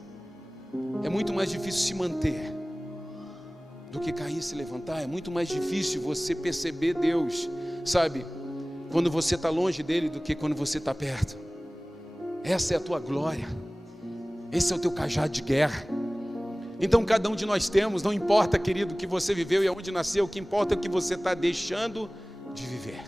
É muito mais difícil se manter do que cair e se levantar. É muito mais difícil você perceber Deus, sabe, quando você está longe dele do que quando você está perto. Essa é a tua glória. Esse é o teu cajado de guerra. Então cada um de nós temos, não importa, querido, o que você viveu e aonde nasceu, o que importa é o que você está deixando de viver.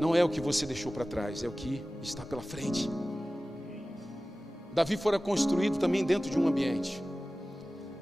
Não é o que você deixou para trás, é o que está pela frente. Davi fora construído também dentro de um ambiente.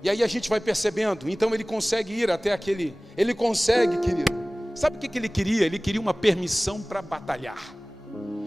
E aí a gente vai percebendo, então ele consegue ir até aquele, ele consegue, querido. Sabe o que ele queria? Ele queria uma permissão para batalhar.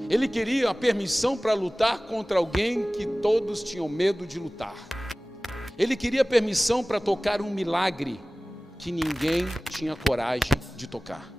Ele queria a permissão para lutar contra alguém que todos tinham medo de lutar. Ele queria permissão para tocar um milagre que ninguém tinha coragem de tocar.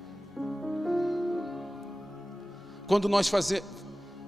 Quando nós fazemos,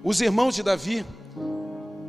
os irmãos de Davi,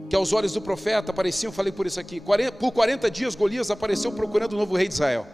que aos olhos do profeta pareciam, falei por isso aqui, por 40 dias Golias apareceu procurando o novo rei de Israel.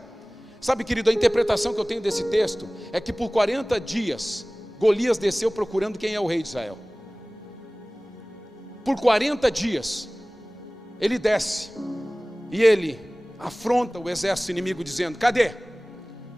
Sabe, querido, a interpretação que eu tenho desse texto é que por 40 dias Golias desceu procurando quem é o rei de Israel. Por 40 dias, ele desce e ele afronta o exército inimigo, dizendo: Cadê?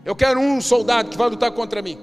Eu quero um soldado que vai lutar contra mim.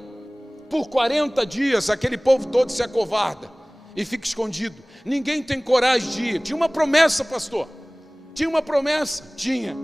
Por 40 dias, aquele povo todo se acovarda e fica escondido. Ninguém tem coragem de ir. Tinha uma promessa, pastor. Tinha uma promessa? Tinha.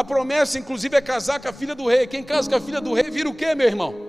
A promessa, inclusive, é casar com a filha do rei. Quem casa com a filha do rei vira o quê, meu irmão?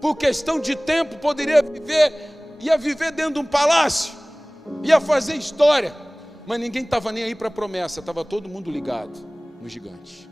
por questão de tempo, poderia viver, ia viver dentro de um palácio, ia fazer história, mas ninguém estava nem aí para a promessa, estava todo mundo ligado no gigante.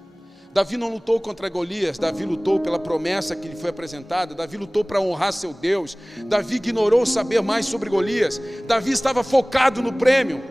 Davi não lutou contra Golias, Davi lutou pela promessa que lhe foi apresentada, Davi lutou para honrar seu Deus, Davi ignorou saber mais sobre Golias, Davi estava focado no prêmio,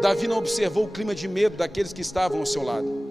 Davi não observou o clima de medo daqueles que estavam ao seu lado,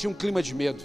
tinha um clima de medo,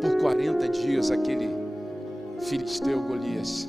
por 40 dias aquele filisteu Golias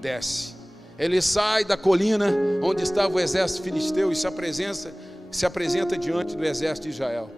desce. Ele sai da colina onde estava o exército filisteu e se apresenta, se apresenta diante do exército de Israel.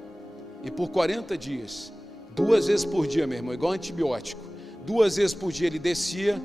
E por 40 dias, Duas vezes por dia, meu irmão, igual antibiótico. Duas vezes por dia ele descia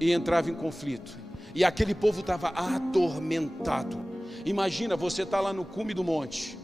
e entrava em conflito. E aquele povo estava atormentado. Imagina você estar tá lá no cume do monte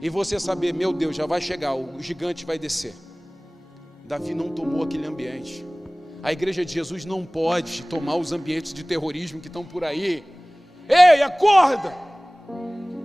e você saber, meu Deus, já vai chegar, o gigante vai descer. Davi não tomou aquele ambiente. A igreja de Jesus não pode tomar os ambientes de terrorismo que estão por aí. Ei, acorda!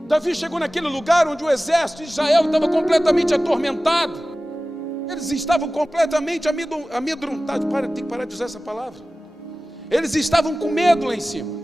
Davi chegou naquele lugar onde o exército de Israel estava completamente atormentado. Eles estavam completamente amedrontados. Para, tem que parar de usar essa palavra. Eles estavam com medo lá em cima.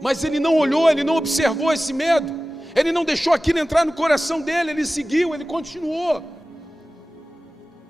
Mas ele não olhou, ele não observou esse medo. Ele não deixou aquilo entrar no coração dele, ele seguiu, ele continuou.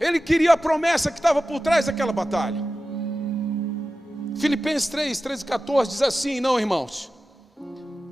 Ele queria a promessa que estava por trás daquela batalha. Filipenses 3, 13 e 14 diz assim: Não, irmãos,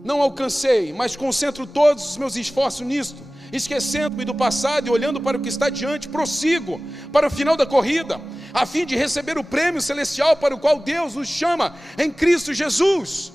não alcancei, mas concentro todos os meus esforços nisto, esquecendo-me do passado e olhando para o que está diante, prossigo para o final da corrida, a fim de receber o prêmio celestial para o qual Deus nos chama em Cristo Jesus.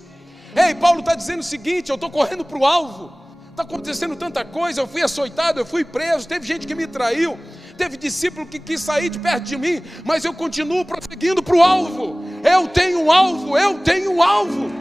Ei, Paulo está dizendo o seguinte: eu estou correndo para o alvo, está acontecendo tanta coisa, eu fui açoitado, eu fui preso, teve gente que me traiu, teve discípulo que quis sair de perto de mim, mas eu continuo prosseguindo para o alvo. Eu tenho um alvo, eu tenho um alvo.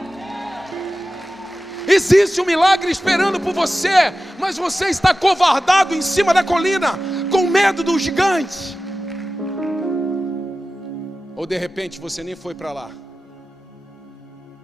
Existe um milagre esperando por você, mas você está covardado em cima da colina, com medo do gigante. Ou de repente você nem foi para lá,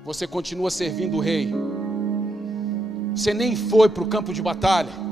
você continua servindo o rei, você nem foi para o campo de batalha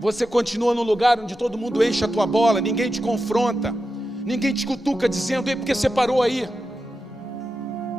você continua no lugar onde todo mundo enche a tua bola, ninguém te confronta, ninguém te cutuca dizendo, ei, porque você parou aí?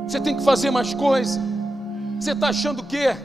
Você tem que fazer mais coisa. Você está achando o quê?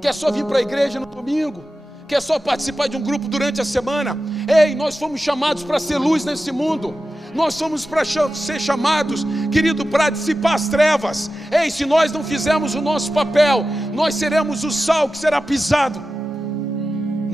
Que só vir para a igreja no domingo? Que é só participar de um grupo durante a semana? Ei, nós fomos chamados para ser luz nesse mundo. Nós somos para ser chamados, querido, para dissipar as trevas. Ei, se nós não fizermos o nosso papel, nós seremos o sal que será pisado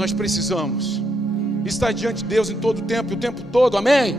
nós precisamos estar diante de Deus em todo o tempo, o tempo todo, amém?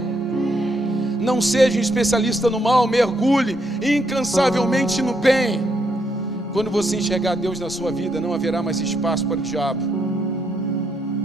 Não seja um especialista no mal, mergulhe incansavelmente no bem. Quando você enxergar Deus na sua vida, não haverá mais espaço para o diabo.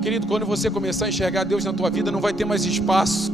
Querido, quando você começar a enxergar Deus na tua vida, não vai ter mais espaço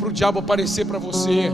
para o diabo aparecer para você.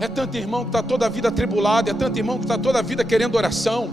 É tanto irmão que está toda a vida atribulado, é tanto irmão que está toda a vida querendo oração.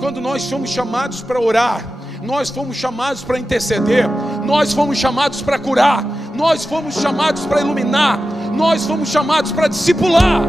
Quando nós somos chamados para orar, nós fomos chamados para interceder, nós fomos chamados para curar, nós fomos chamados para iluminar, nós fomos chamados para discipular.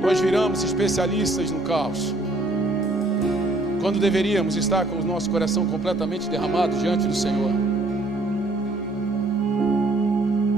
Nós viramos especialistas no caos, quando deveríamos estar com o nosso coração completamente derramado diante do Senhor.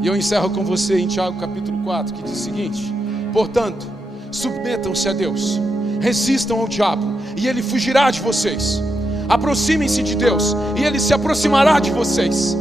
E eu encerro com você em Tiago capítulo 4, que diz o seguinte: Portanto, submetam-se a Deus resistam ao diabo e ele fugirá de vocês. Aproximem-se de Deus e ele se aproximará de vocês.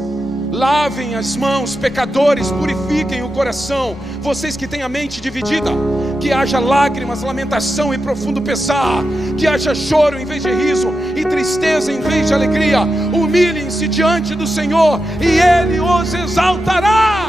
Lavem as mãos, pecadores, purifiquem o coração, vocês que têm a mente dividida, que haja lágrimas, lamentação e profundo pesar, que haja choro em vez de riso e tristeza em vez de alegria. Humilhem-se diante do Senhor e Ele os exaltará.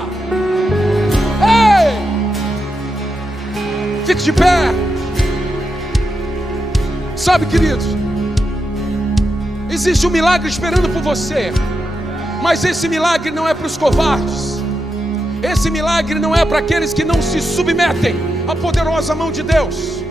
De pé. Sabe, queridos, existe um milagre esperando por você, mas esse milagre não é para os covardes, esse milagre não é para aqueles que não se submetem à poderosa mão de Deus,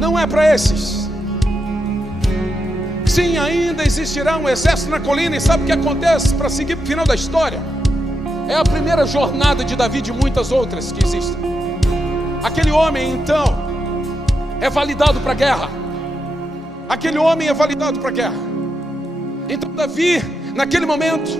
não é para esses. Sim, ainda existirá um exército na colina, e sabe o que acontece para seguir para o final da história? É a primeira jornada de Davi de muitas outras que existem. Aquele homem, então, é validado para a guerra aquele homem é validado para a guerra. Então Davi, naquele momento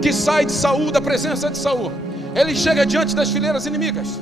que sai de Saul, da presença de Saul, ele chega diante das fileiras inimigas.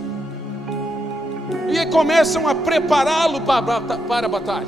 E começam a prepará-lo para, a batalha.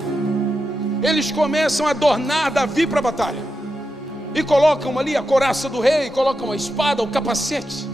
Eles começam a adornar Davi para a batalha. E colocam ali a coraça do rei, colocam a espada, o capacete.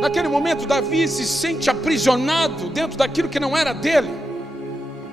Naquele momento, Davi se sente aprisionado dentro daquilo que não era dele.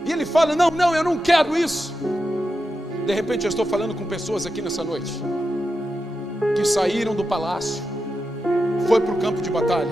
E ele fala: Não, não, eu não quero isso. De repente eu estou falando com pessoas aqui nessa noite que saíram do palácio, foi para o campo de batalha,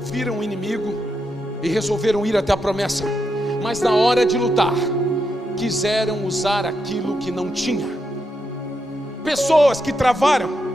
viram o inimigo e resolveram ir até a promessa, mas na hora de lutar, quiseram usar aquilo que não tinha. pessoas que travaram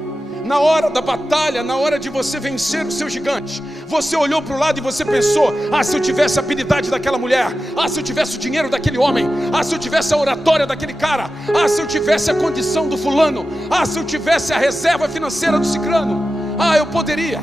na hora da batalha, na hora de você vencer o seu gigante, você olhou para o lado e você pensou: ah, se eu tivesse a habilidade daquela mulher, ah, se eu tivesse o dinheiro daquele homem, ah, se eu tivesse a oratória daquele cara, ah, se eu tivesse a condição do fulano, ah, se eu tivesse a reserva financeira do ciclano, ah, eu poderia.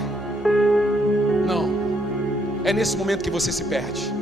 Não, é nesse momento que você se perde.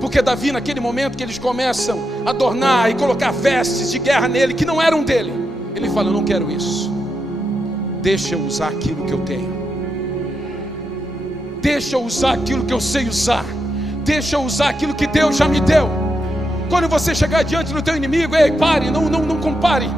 Porque Davi, naquele momento que eles começam a adornar e colocar vestes de guerra nele, que não eram dele, ele fala: Eu não quero isso. Deixa eu usar aquilo que eu tenho. Deixa eu usar aquilo que eu sei usar. Deixa eu usar aquilo que Deus já me deu. Quando você chegar diante do teu inimigo, ei, pare, não, não, não compare.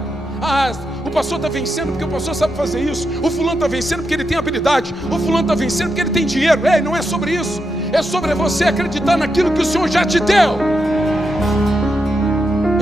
Ah, o pastor está vencendo porque o pastor sabe fazer isso. O fulano está vencendo porque ele tem habilidade. O fulano está vencendo porque ele tem dinheiro. Ei, não é sobre isso. É sobre você acreditar naquilo que o Senhor já te deu.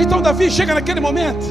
Então Davi chega naquele momento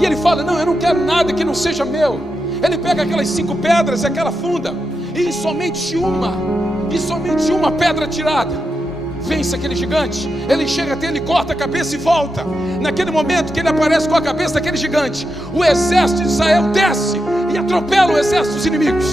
e ele fala: Não, eu não quero nada que não seja meu. Ele pega aquelas cinco pedras, aquela funda, e somente uma, e somente uma pedra tirada, vence aquele gigante. Ele chega até ele, corta a cabeça e volta. Naquele momento que ele aparece com a cabeça daquele gigante, o exército de Israel desce e atropela o exército dos inimigos.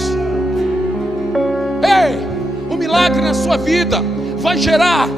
Ei, o milagre na sua vida vai gerar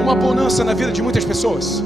uma bonança na vida de muitas pessoas.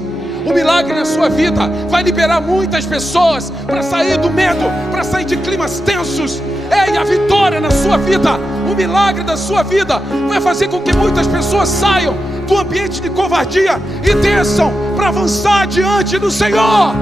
O milagre na sua vida vai liberar muitas pessoas para sair do medo, para sair de climas tensos. Ei, a vitória na sua vida, o milagre da sua vida vai fazer com que muitas pessoas saiam do ambiente de covardia e desçam para avançar diante do Senhor.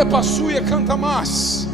Epa, suia canta mais.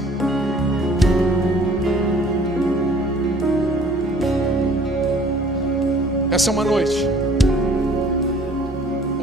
Essa é uma noite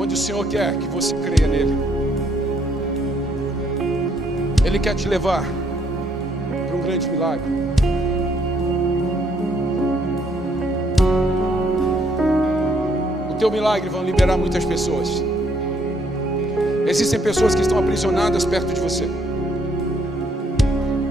onde o Senhor quer que você creia nele. Ele quer te levar para um grande milagre. O teu milagre vai liberar muitas pessoas. Existem pessoas que estão aprisionadas perto de você,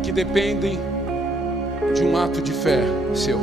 que dependem de um ato de fé seu.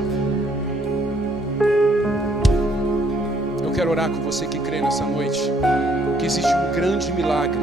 Quero orar com você que crê nessa noite que existe um grande milagre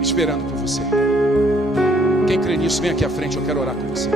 esperando por você. Quem crê nisso, vem aqui à frente, eu quero orar com você.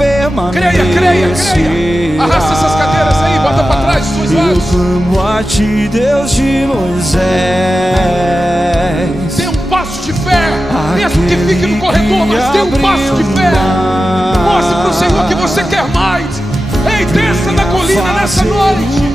Aliança permanece. Creia, creia, creia. Arrasta essas cadeiras aí, bota para trás os seus olhos. Eu clamo a ti, Deus de Moisés. Dê um passo de fé, mesmo que fique no corredor, mas dê um passo de fé. Mostre para o Senhor que você quer mais. Ei, desça da colina nessa noite.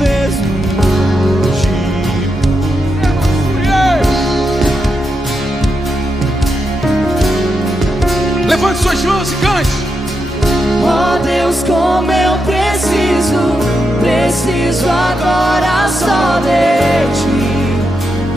Levante suas mãos e cante. Oh Deus, como eu preciso, preciso agora só de ti,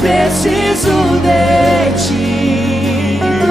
preciso de ti. Tu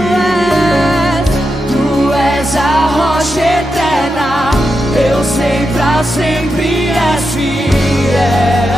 és, tu és a rocha eterna, eu sei pra sempre és fiel.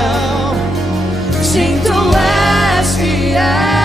Sim, tu és fiel.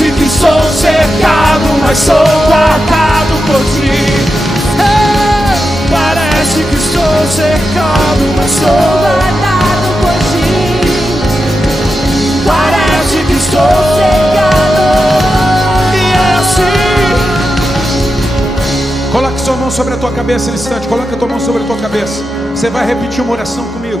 Cabeça nesse instante. Coloque a tua mão sobre a tua cabeça. Você vai repetir uma oração comigo.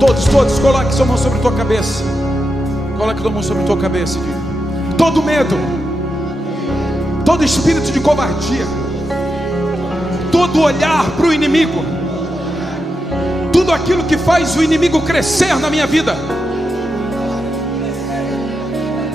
Todos, todos, coloque sua mão sobre a tua cabeça. Coloque a tua mão sobre a tua cabeça. diga, Todo medo, todo espírito de covardia, todo olhar para o inimigo, tudo aquilo que faz o inimigo crescer na minha vida,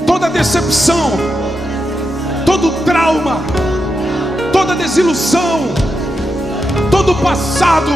toda decepção, todo trauma, toda desilusão, todo passado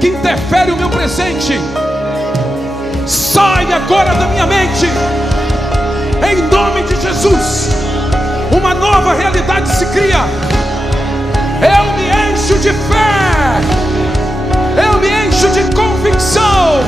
que interfere o meu presente, sai agora da minha mente, em nome de Jesus. Uma nova realidade se cria. Eu me encho de fé, eu me encho de convicção,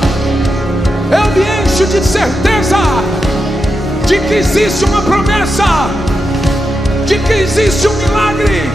eu me encho de certeza de que existe uma promessa de que existe um milagre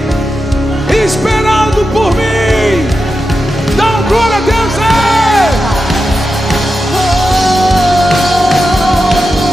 esperando por mim. Dá um glória a Deus, é!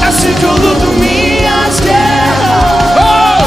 É assim que eu luto minhas guerras. Oh!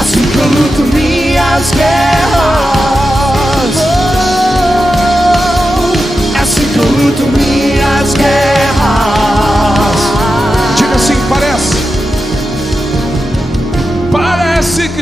Assim que eu luto minhas guerras. Assim que eu luto minhas guerras.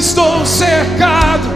Estou cercado.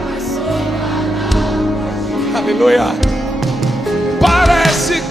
Aleluia. Parece.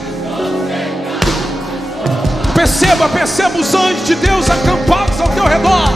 Perceba, perceba os anjos de Deus acampados ao teu redor.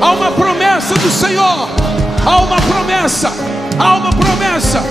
Há uma promessa do Senhor. Há uma promessa. Há uma promessa.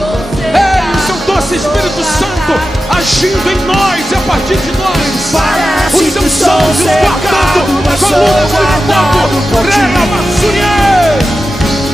Ei, o seu doce Espírito Santo agindo em nós e a partir de nós. Parece Os que seus cercado, guardando mas com sou luz de fogo. por ti. Rena Massurier.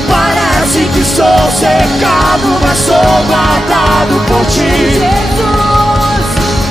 Parece que sou cercado, mas sou guardado por ti.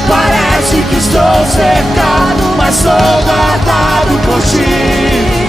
Parece que estou cercado, mas sou guardado por ti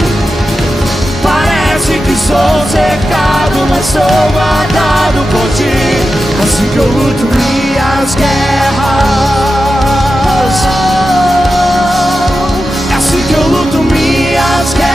parece que sou cercado, mas sou guardado por ti. Assim que eu luto minhas guerras. Assim que eu luto minhas guerras.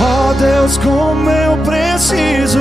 Oh Deus, como eu preciso,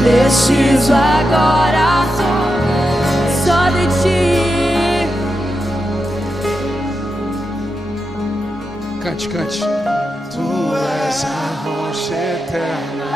preciso agora Cante. Tu és a rocha eterna.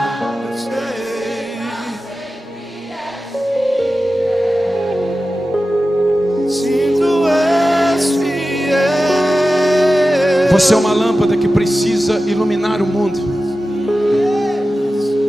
Se tu és fiel. Você é uma lâmpada que precisa iluminar o mundo.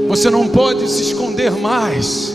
Você não pode se esconder mais.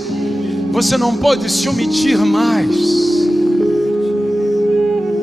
Você não pode se omitir mais.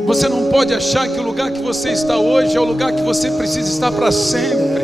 Você não pode achar que o lugar que você está hoje é o lugar que você precisa estar para sempre.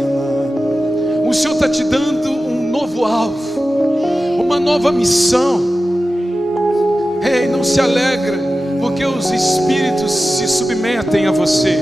O Senhor está te dando um novo alvo, uma nova missão. Ei, não se alegra, porque os espíritos se submetem a você.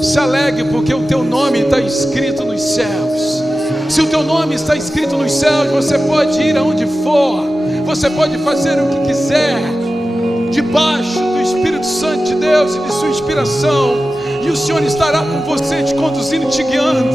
Se alegre, porque o teu nome está escrito nos céus. Se o teu nome está escrito nos céus, você pode ir aonde for, você pode fazer o que quiser, debaixo do Espírito Santo de Deus e de sua inspiração, e o Senhor estará com você, te conduzindo, te guiando.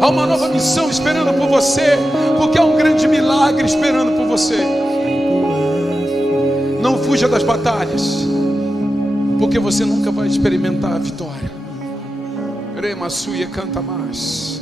Há uma nova missão esperando por você, porque há um grande milagre esperando por você. Não fuja das batalhas, porque você nunca vai experimentar a vitória. Rema suia canta mais.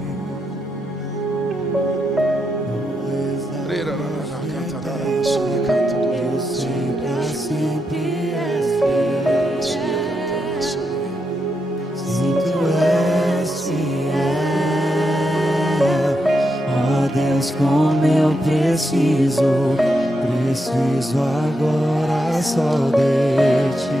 Preciso agora só de ti,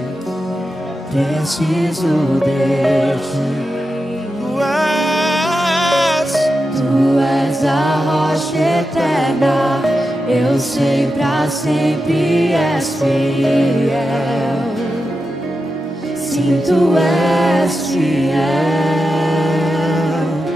preciso de ti. Tu és, Tu és a rocha eterna, eu sei pra sempre és fiel. Sim, tu és fiel.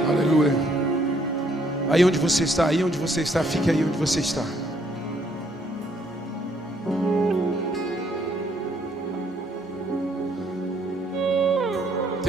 Aleluia. Aí onde você está, aí onde você está, fique aí onde você está.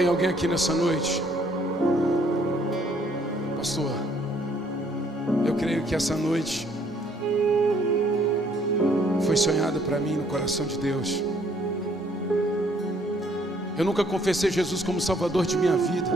Tem alguém aqui nessa noite? Pastor, eu creio que essa noite foi sonhada para mim no coração de Deus. Eu nunca confessei Jesus como Salvador de minha vida.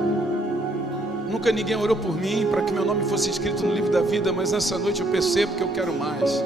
Nunca ninguém orou por mim para que meu nome fosse escrito no livro da vida, mas nessa noite eu percebo que eu quero mais.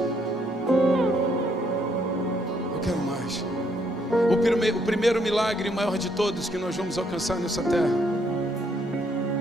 O, prime- o primeiro milagre maior de todos que nós vamos alcançar nessa terra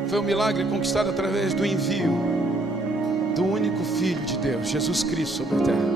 foi um milagre conquistado através do envio do único Filho de Deus, Jesus Cristo, sobre a terra.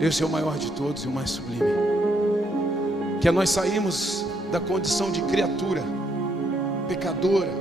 Esse é o maior de todos e o mais sublime. Que é nós saímos da condição de criatura, pecadora,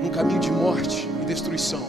num caminho de morte e destruição,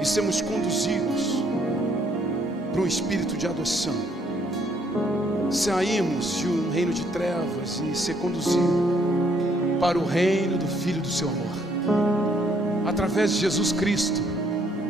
e sermos conduzidos para um espírito de adoção. Saímos de um reino de trevas e ser conduzido para o reino do Filho do seu amor, através de Jesus Cristo,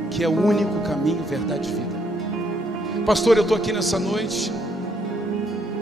que é o único caminho, verdade e vida. Pastor, eu estou aqui nessa noite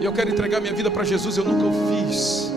e eu quero entregar minha vida para Jesus, eu nunca o fiz.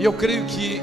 E eu creio que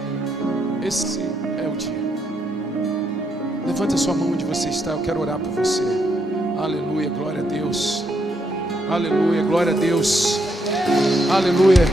esse é o dia. Levanta sua mão onde você está, eu quero orar por você. Aleluia, glória a Deus. Aleluia, glória a Deus. Aleluia.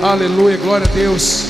Aleluia, glória a Deus.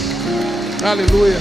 Aleluia.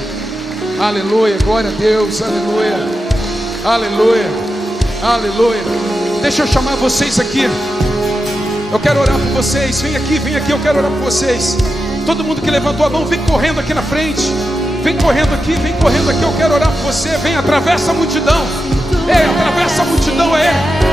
Aleluia, glória a Deus. Aleluia. Aleluia. Aleluia. Deixa eu chamar vocês aqui. Eu quero orar por vocês. Vem aqui, vem aqui, eu quero orar por vocês. Todo mundo que levantou a mão, vem correndo aqui na frente. Vem correndo aqui, vem correndo aqui. Eu quero orar por você. Vem, atravessa a multidão. Ei, atravessa a multidão, é.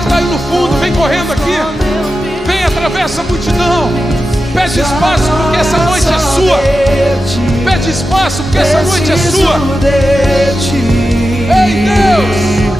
Que está aí no fundo, vem correndo aqui. Vem, atravessa a multidão. Pede espaço, porque essa noite é sua. Pede espaço, porque essa noite é sua. Ei, Deus!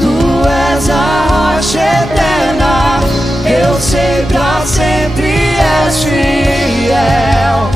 Tu és a rocha eterna, eu sei pra sempre és fiel.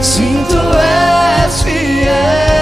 Sim, tu és fiel.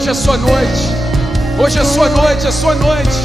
Hoje é sua noite. Hoje é sua noite, é sua noite.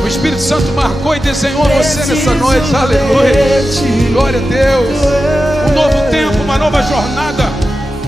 O Espírito Santo marcou e desenhou você nessa noite. Aleluia. Glória a Deus. Um novo tempo, uma nova jornada.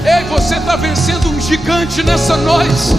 Ei, você está vencendo um gigante nessa noite.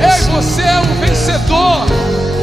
Ei, você é um vencedor.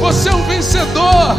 Você é um vencedor.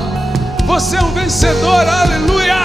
Você é um vencedor. Aleluia.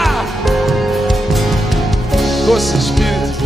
Doce Espírito.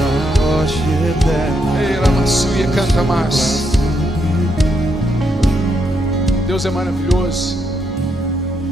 Ei, Ramassuia, canta mais. Deus é maravilhoso.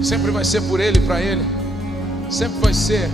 Sempre vai ser por Ele, para Ele. Sempre vai ser.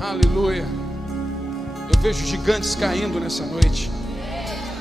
Aleluia. Eu vejo gigantes caindo nessa noite.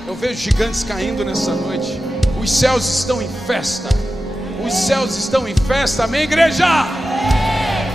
Eu vejo gigantes caindo nessa noite. Os céus estão em festa. Os céus estão em festa. Amém, igreja?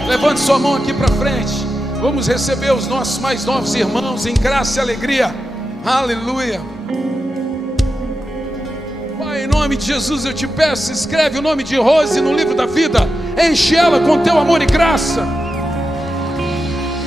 Levante sua mão aqui para frente. Vamos receber os nossos mais novos irmãos em graça e alegria. Aleluia. Nome de Jesus eu te peço, escreve o nome de Rose no livro da vida. Enche ela com teu amor e graça.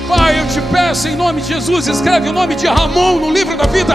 Pai, eu te peço em nome de Jesus, escreve o nome de Ramon no livro da vida.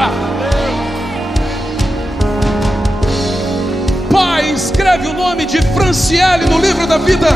Pai, escreve o nome de Franciele no livro da vida.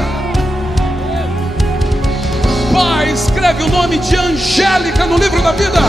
Pai, escreve o nome de Angélica no livro da vida.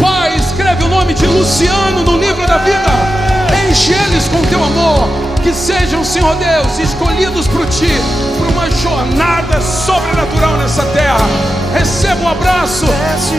Pai, escreve o nome de Luciano no livro da vida. Enche eles com teu amor. Que sejam, Senhor Deus, escolhidos por ti, por uma jornada sobrenatural nessa terra. Receba um abraço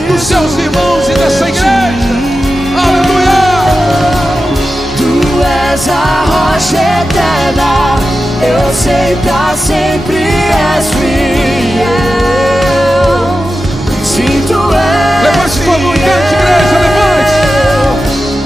dos seus irmãos e dessa igreja. Aleluia! Tu és a rocha eterna, eu sei pra sempre és fiel. Levante sua mão e cante, igreja, levante.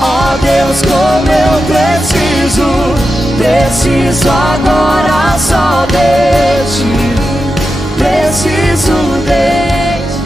Ó Deus, como eu preciso, preciso agora só de ti, preciso de ti.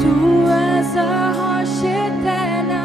Tu és a rocha eterna,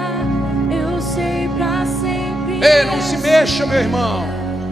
eu sei pra sempre. Ei, não se mexa, meu irmão.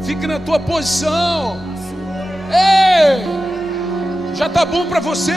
Fique na tua posição. Já tá bom para você?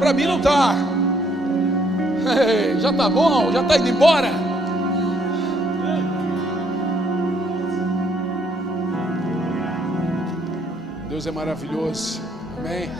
Para mim não tá. Ei, já tá bom? Já tá indo embora? Deus é maravilhoso. Amém.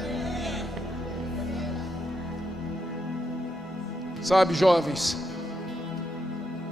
Sabe, jovens,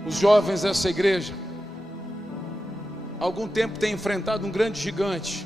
os jovens dessa igreja, algum tempo têm enfrentado um grande gigante.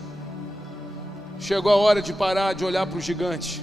Chegou a hora de parar de olhar para o gigante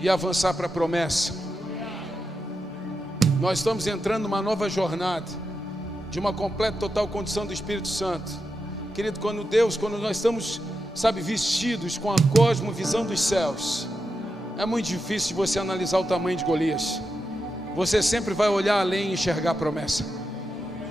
e avançar para a promessa. Nós estamos entrando numa nova jornada de uma completa total condição do Espírito Santo. Querido, quando Deus, quando nós estamos, sabe, vestidos com a cosmovisão dos céus, é muito difícil você analisar o tamanho de Golias. Você sempre vai olhar além e enxergar a promessa.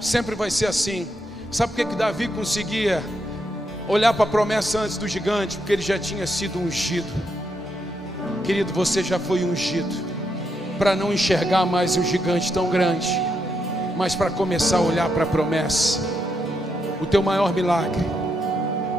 Sempre vai ser assim. Sabe por que, que Davi conseguia olhar para a promessa antes do gigante? Porque ele já tinha sido ungido. Querido, você já foi ungido para não enxergar mais o gigante tão grande, mas para começar a olhar para a promessa. O teu maior milagre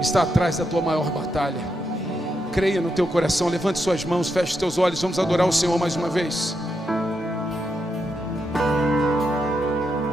está atrás da tua maior batalha. Creia no teu coração, levante suas mãos, feche teus olhos, vamos adorar o Senhor mais uma vez.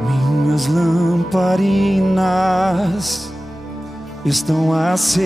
Minhas lamparinas estão acesas.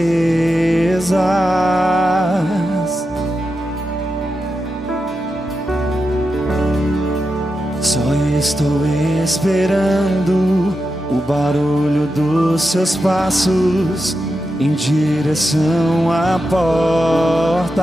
Só estou esperando o barulho dos seus passos em direção à porta.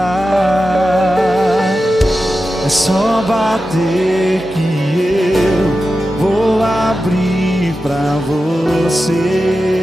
É só bater que eu vou abrir pra você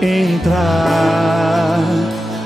entrar.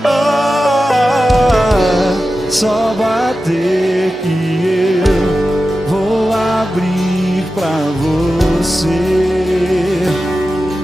Ah, só bater que eu vou abrir pra você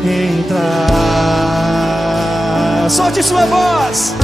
entrar. Solte sua voz.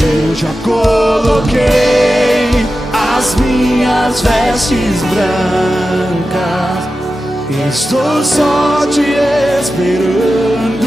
Eu já coloquei as minhas vestes brancas. Estou só te esperando.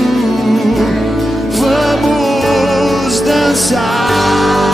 Vamos dançar.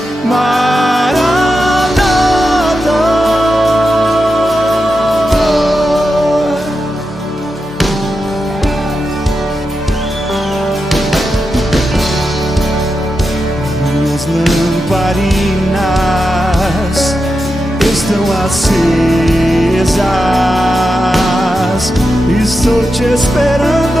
Esperando.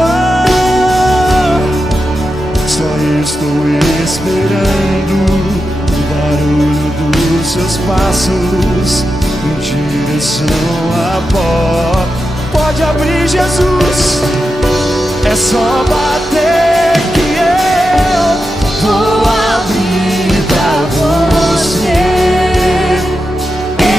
Só estou esperando o barulho dos seus passos em direção à porta. Pode abrir, Jesus. É só bater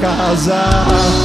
casa.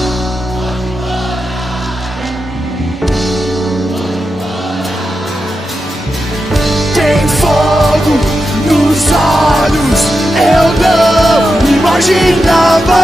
tem fogo nos olhos. Eu não imaginava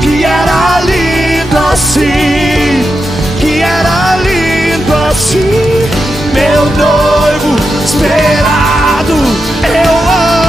que era lindo assim, que era lindo assim. Meu noivo esperado, eu abro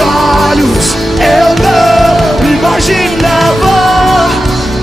olhos. Eu não imaginava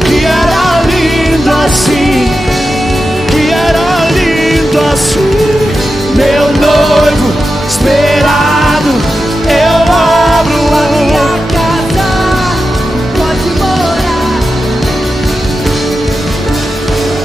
que era lindo assim, que era lindo assim. Meu noivo esperado, eu abro a minha casa pode morar.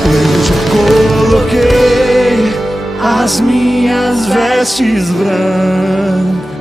Eu já coloquei as minhas vestes brancas.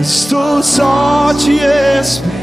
Estou só te esperando.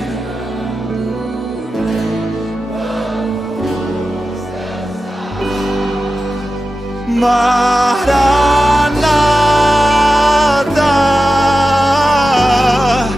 Maranata,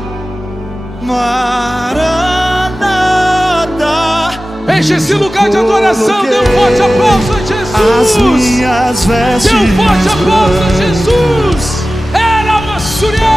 Maranata. Enche esse lugar de adoração, dê um forte aplauso a As Jesus! minhas vestes Dê um forte aplauso a. Jesus! Era Massuriei!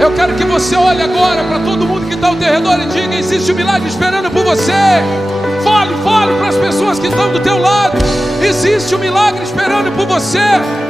Eu quero que você olhe agora para todo mundo que está ao teu redor e diga: existe um milagre esperando por você. Fale, fale para as pessoas que estão do teu lado. Existe um milagre esperando por você.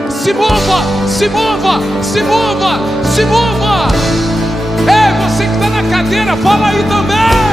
Se mova, se mova, se mova, se mova. É você que está na cadeira, fala aí também.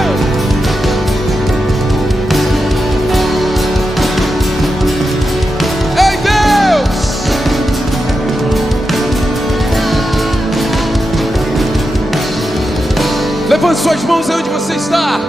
Levante suas mãos aí onde você está.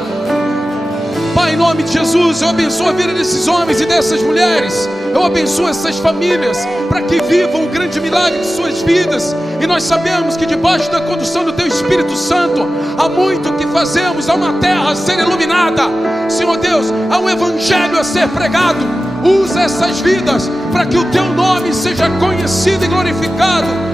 Pai, em nome de Jesus, eu abençoo a vida desses homens e dessas mulheres. Eu abençoo essas famílias para que vivam o grande milagre de suas vidas. E nós sabemos que debaixo da condução do Teu Espírito Santo há muito que fazemos, há uma terra a ser iluminada. Senhor Deus, há um evangelho a ser pregado. Usa essas vidas para que o Teu nome seja conhecido e glorificado.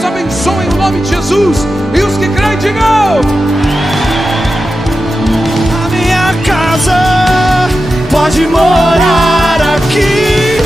Deus abençoe em nome de Jesus. E os que creem, digam: A minha casa pode morar aqui.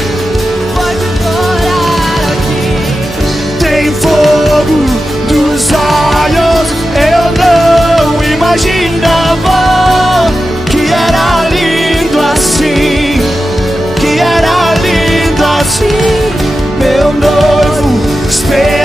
Pode morar aqui. Tem fogo nos olhos. Eu não imaginava que era lindo assim. Que era lindo assim. Meu noivo espera.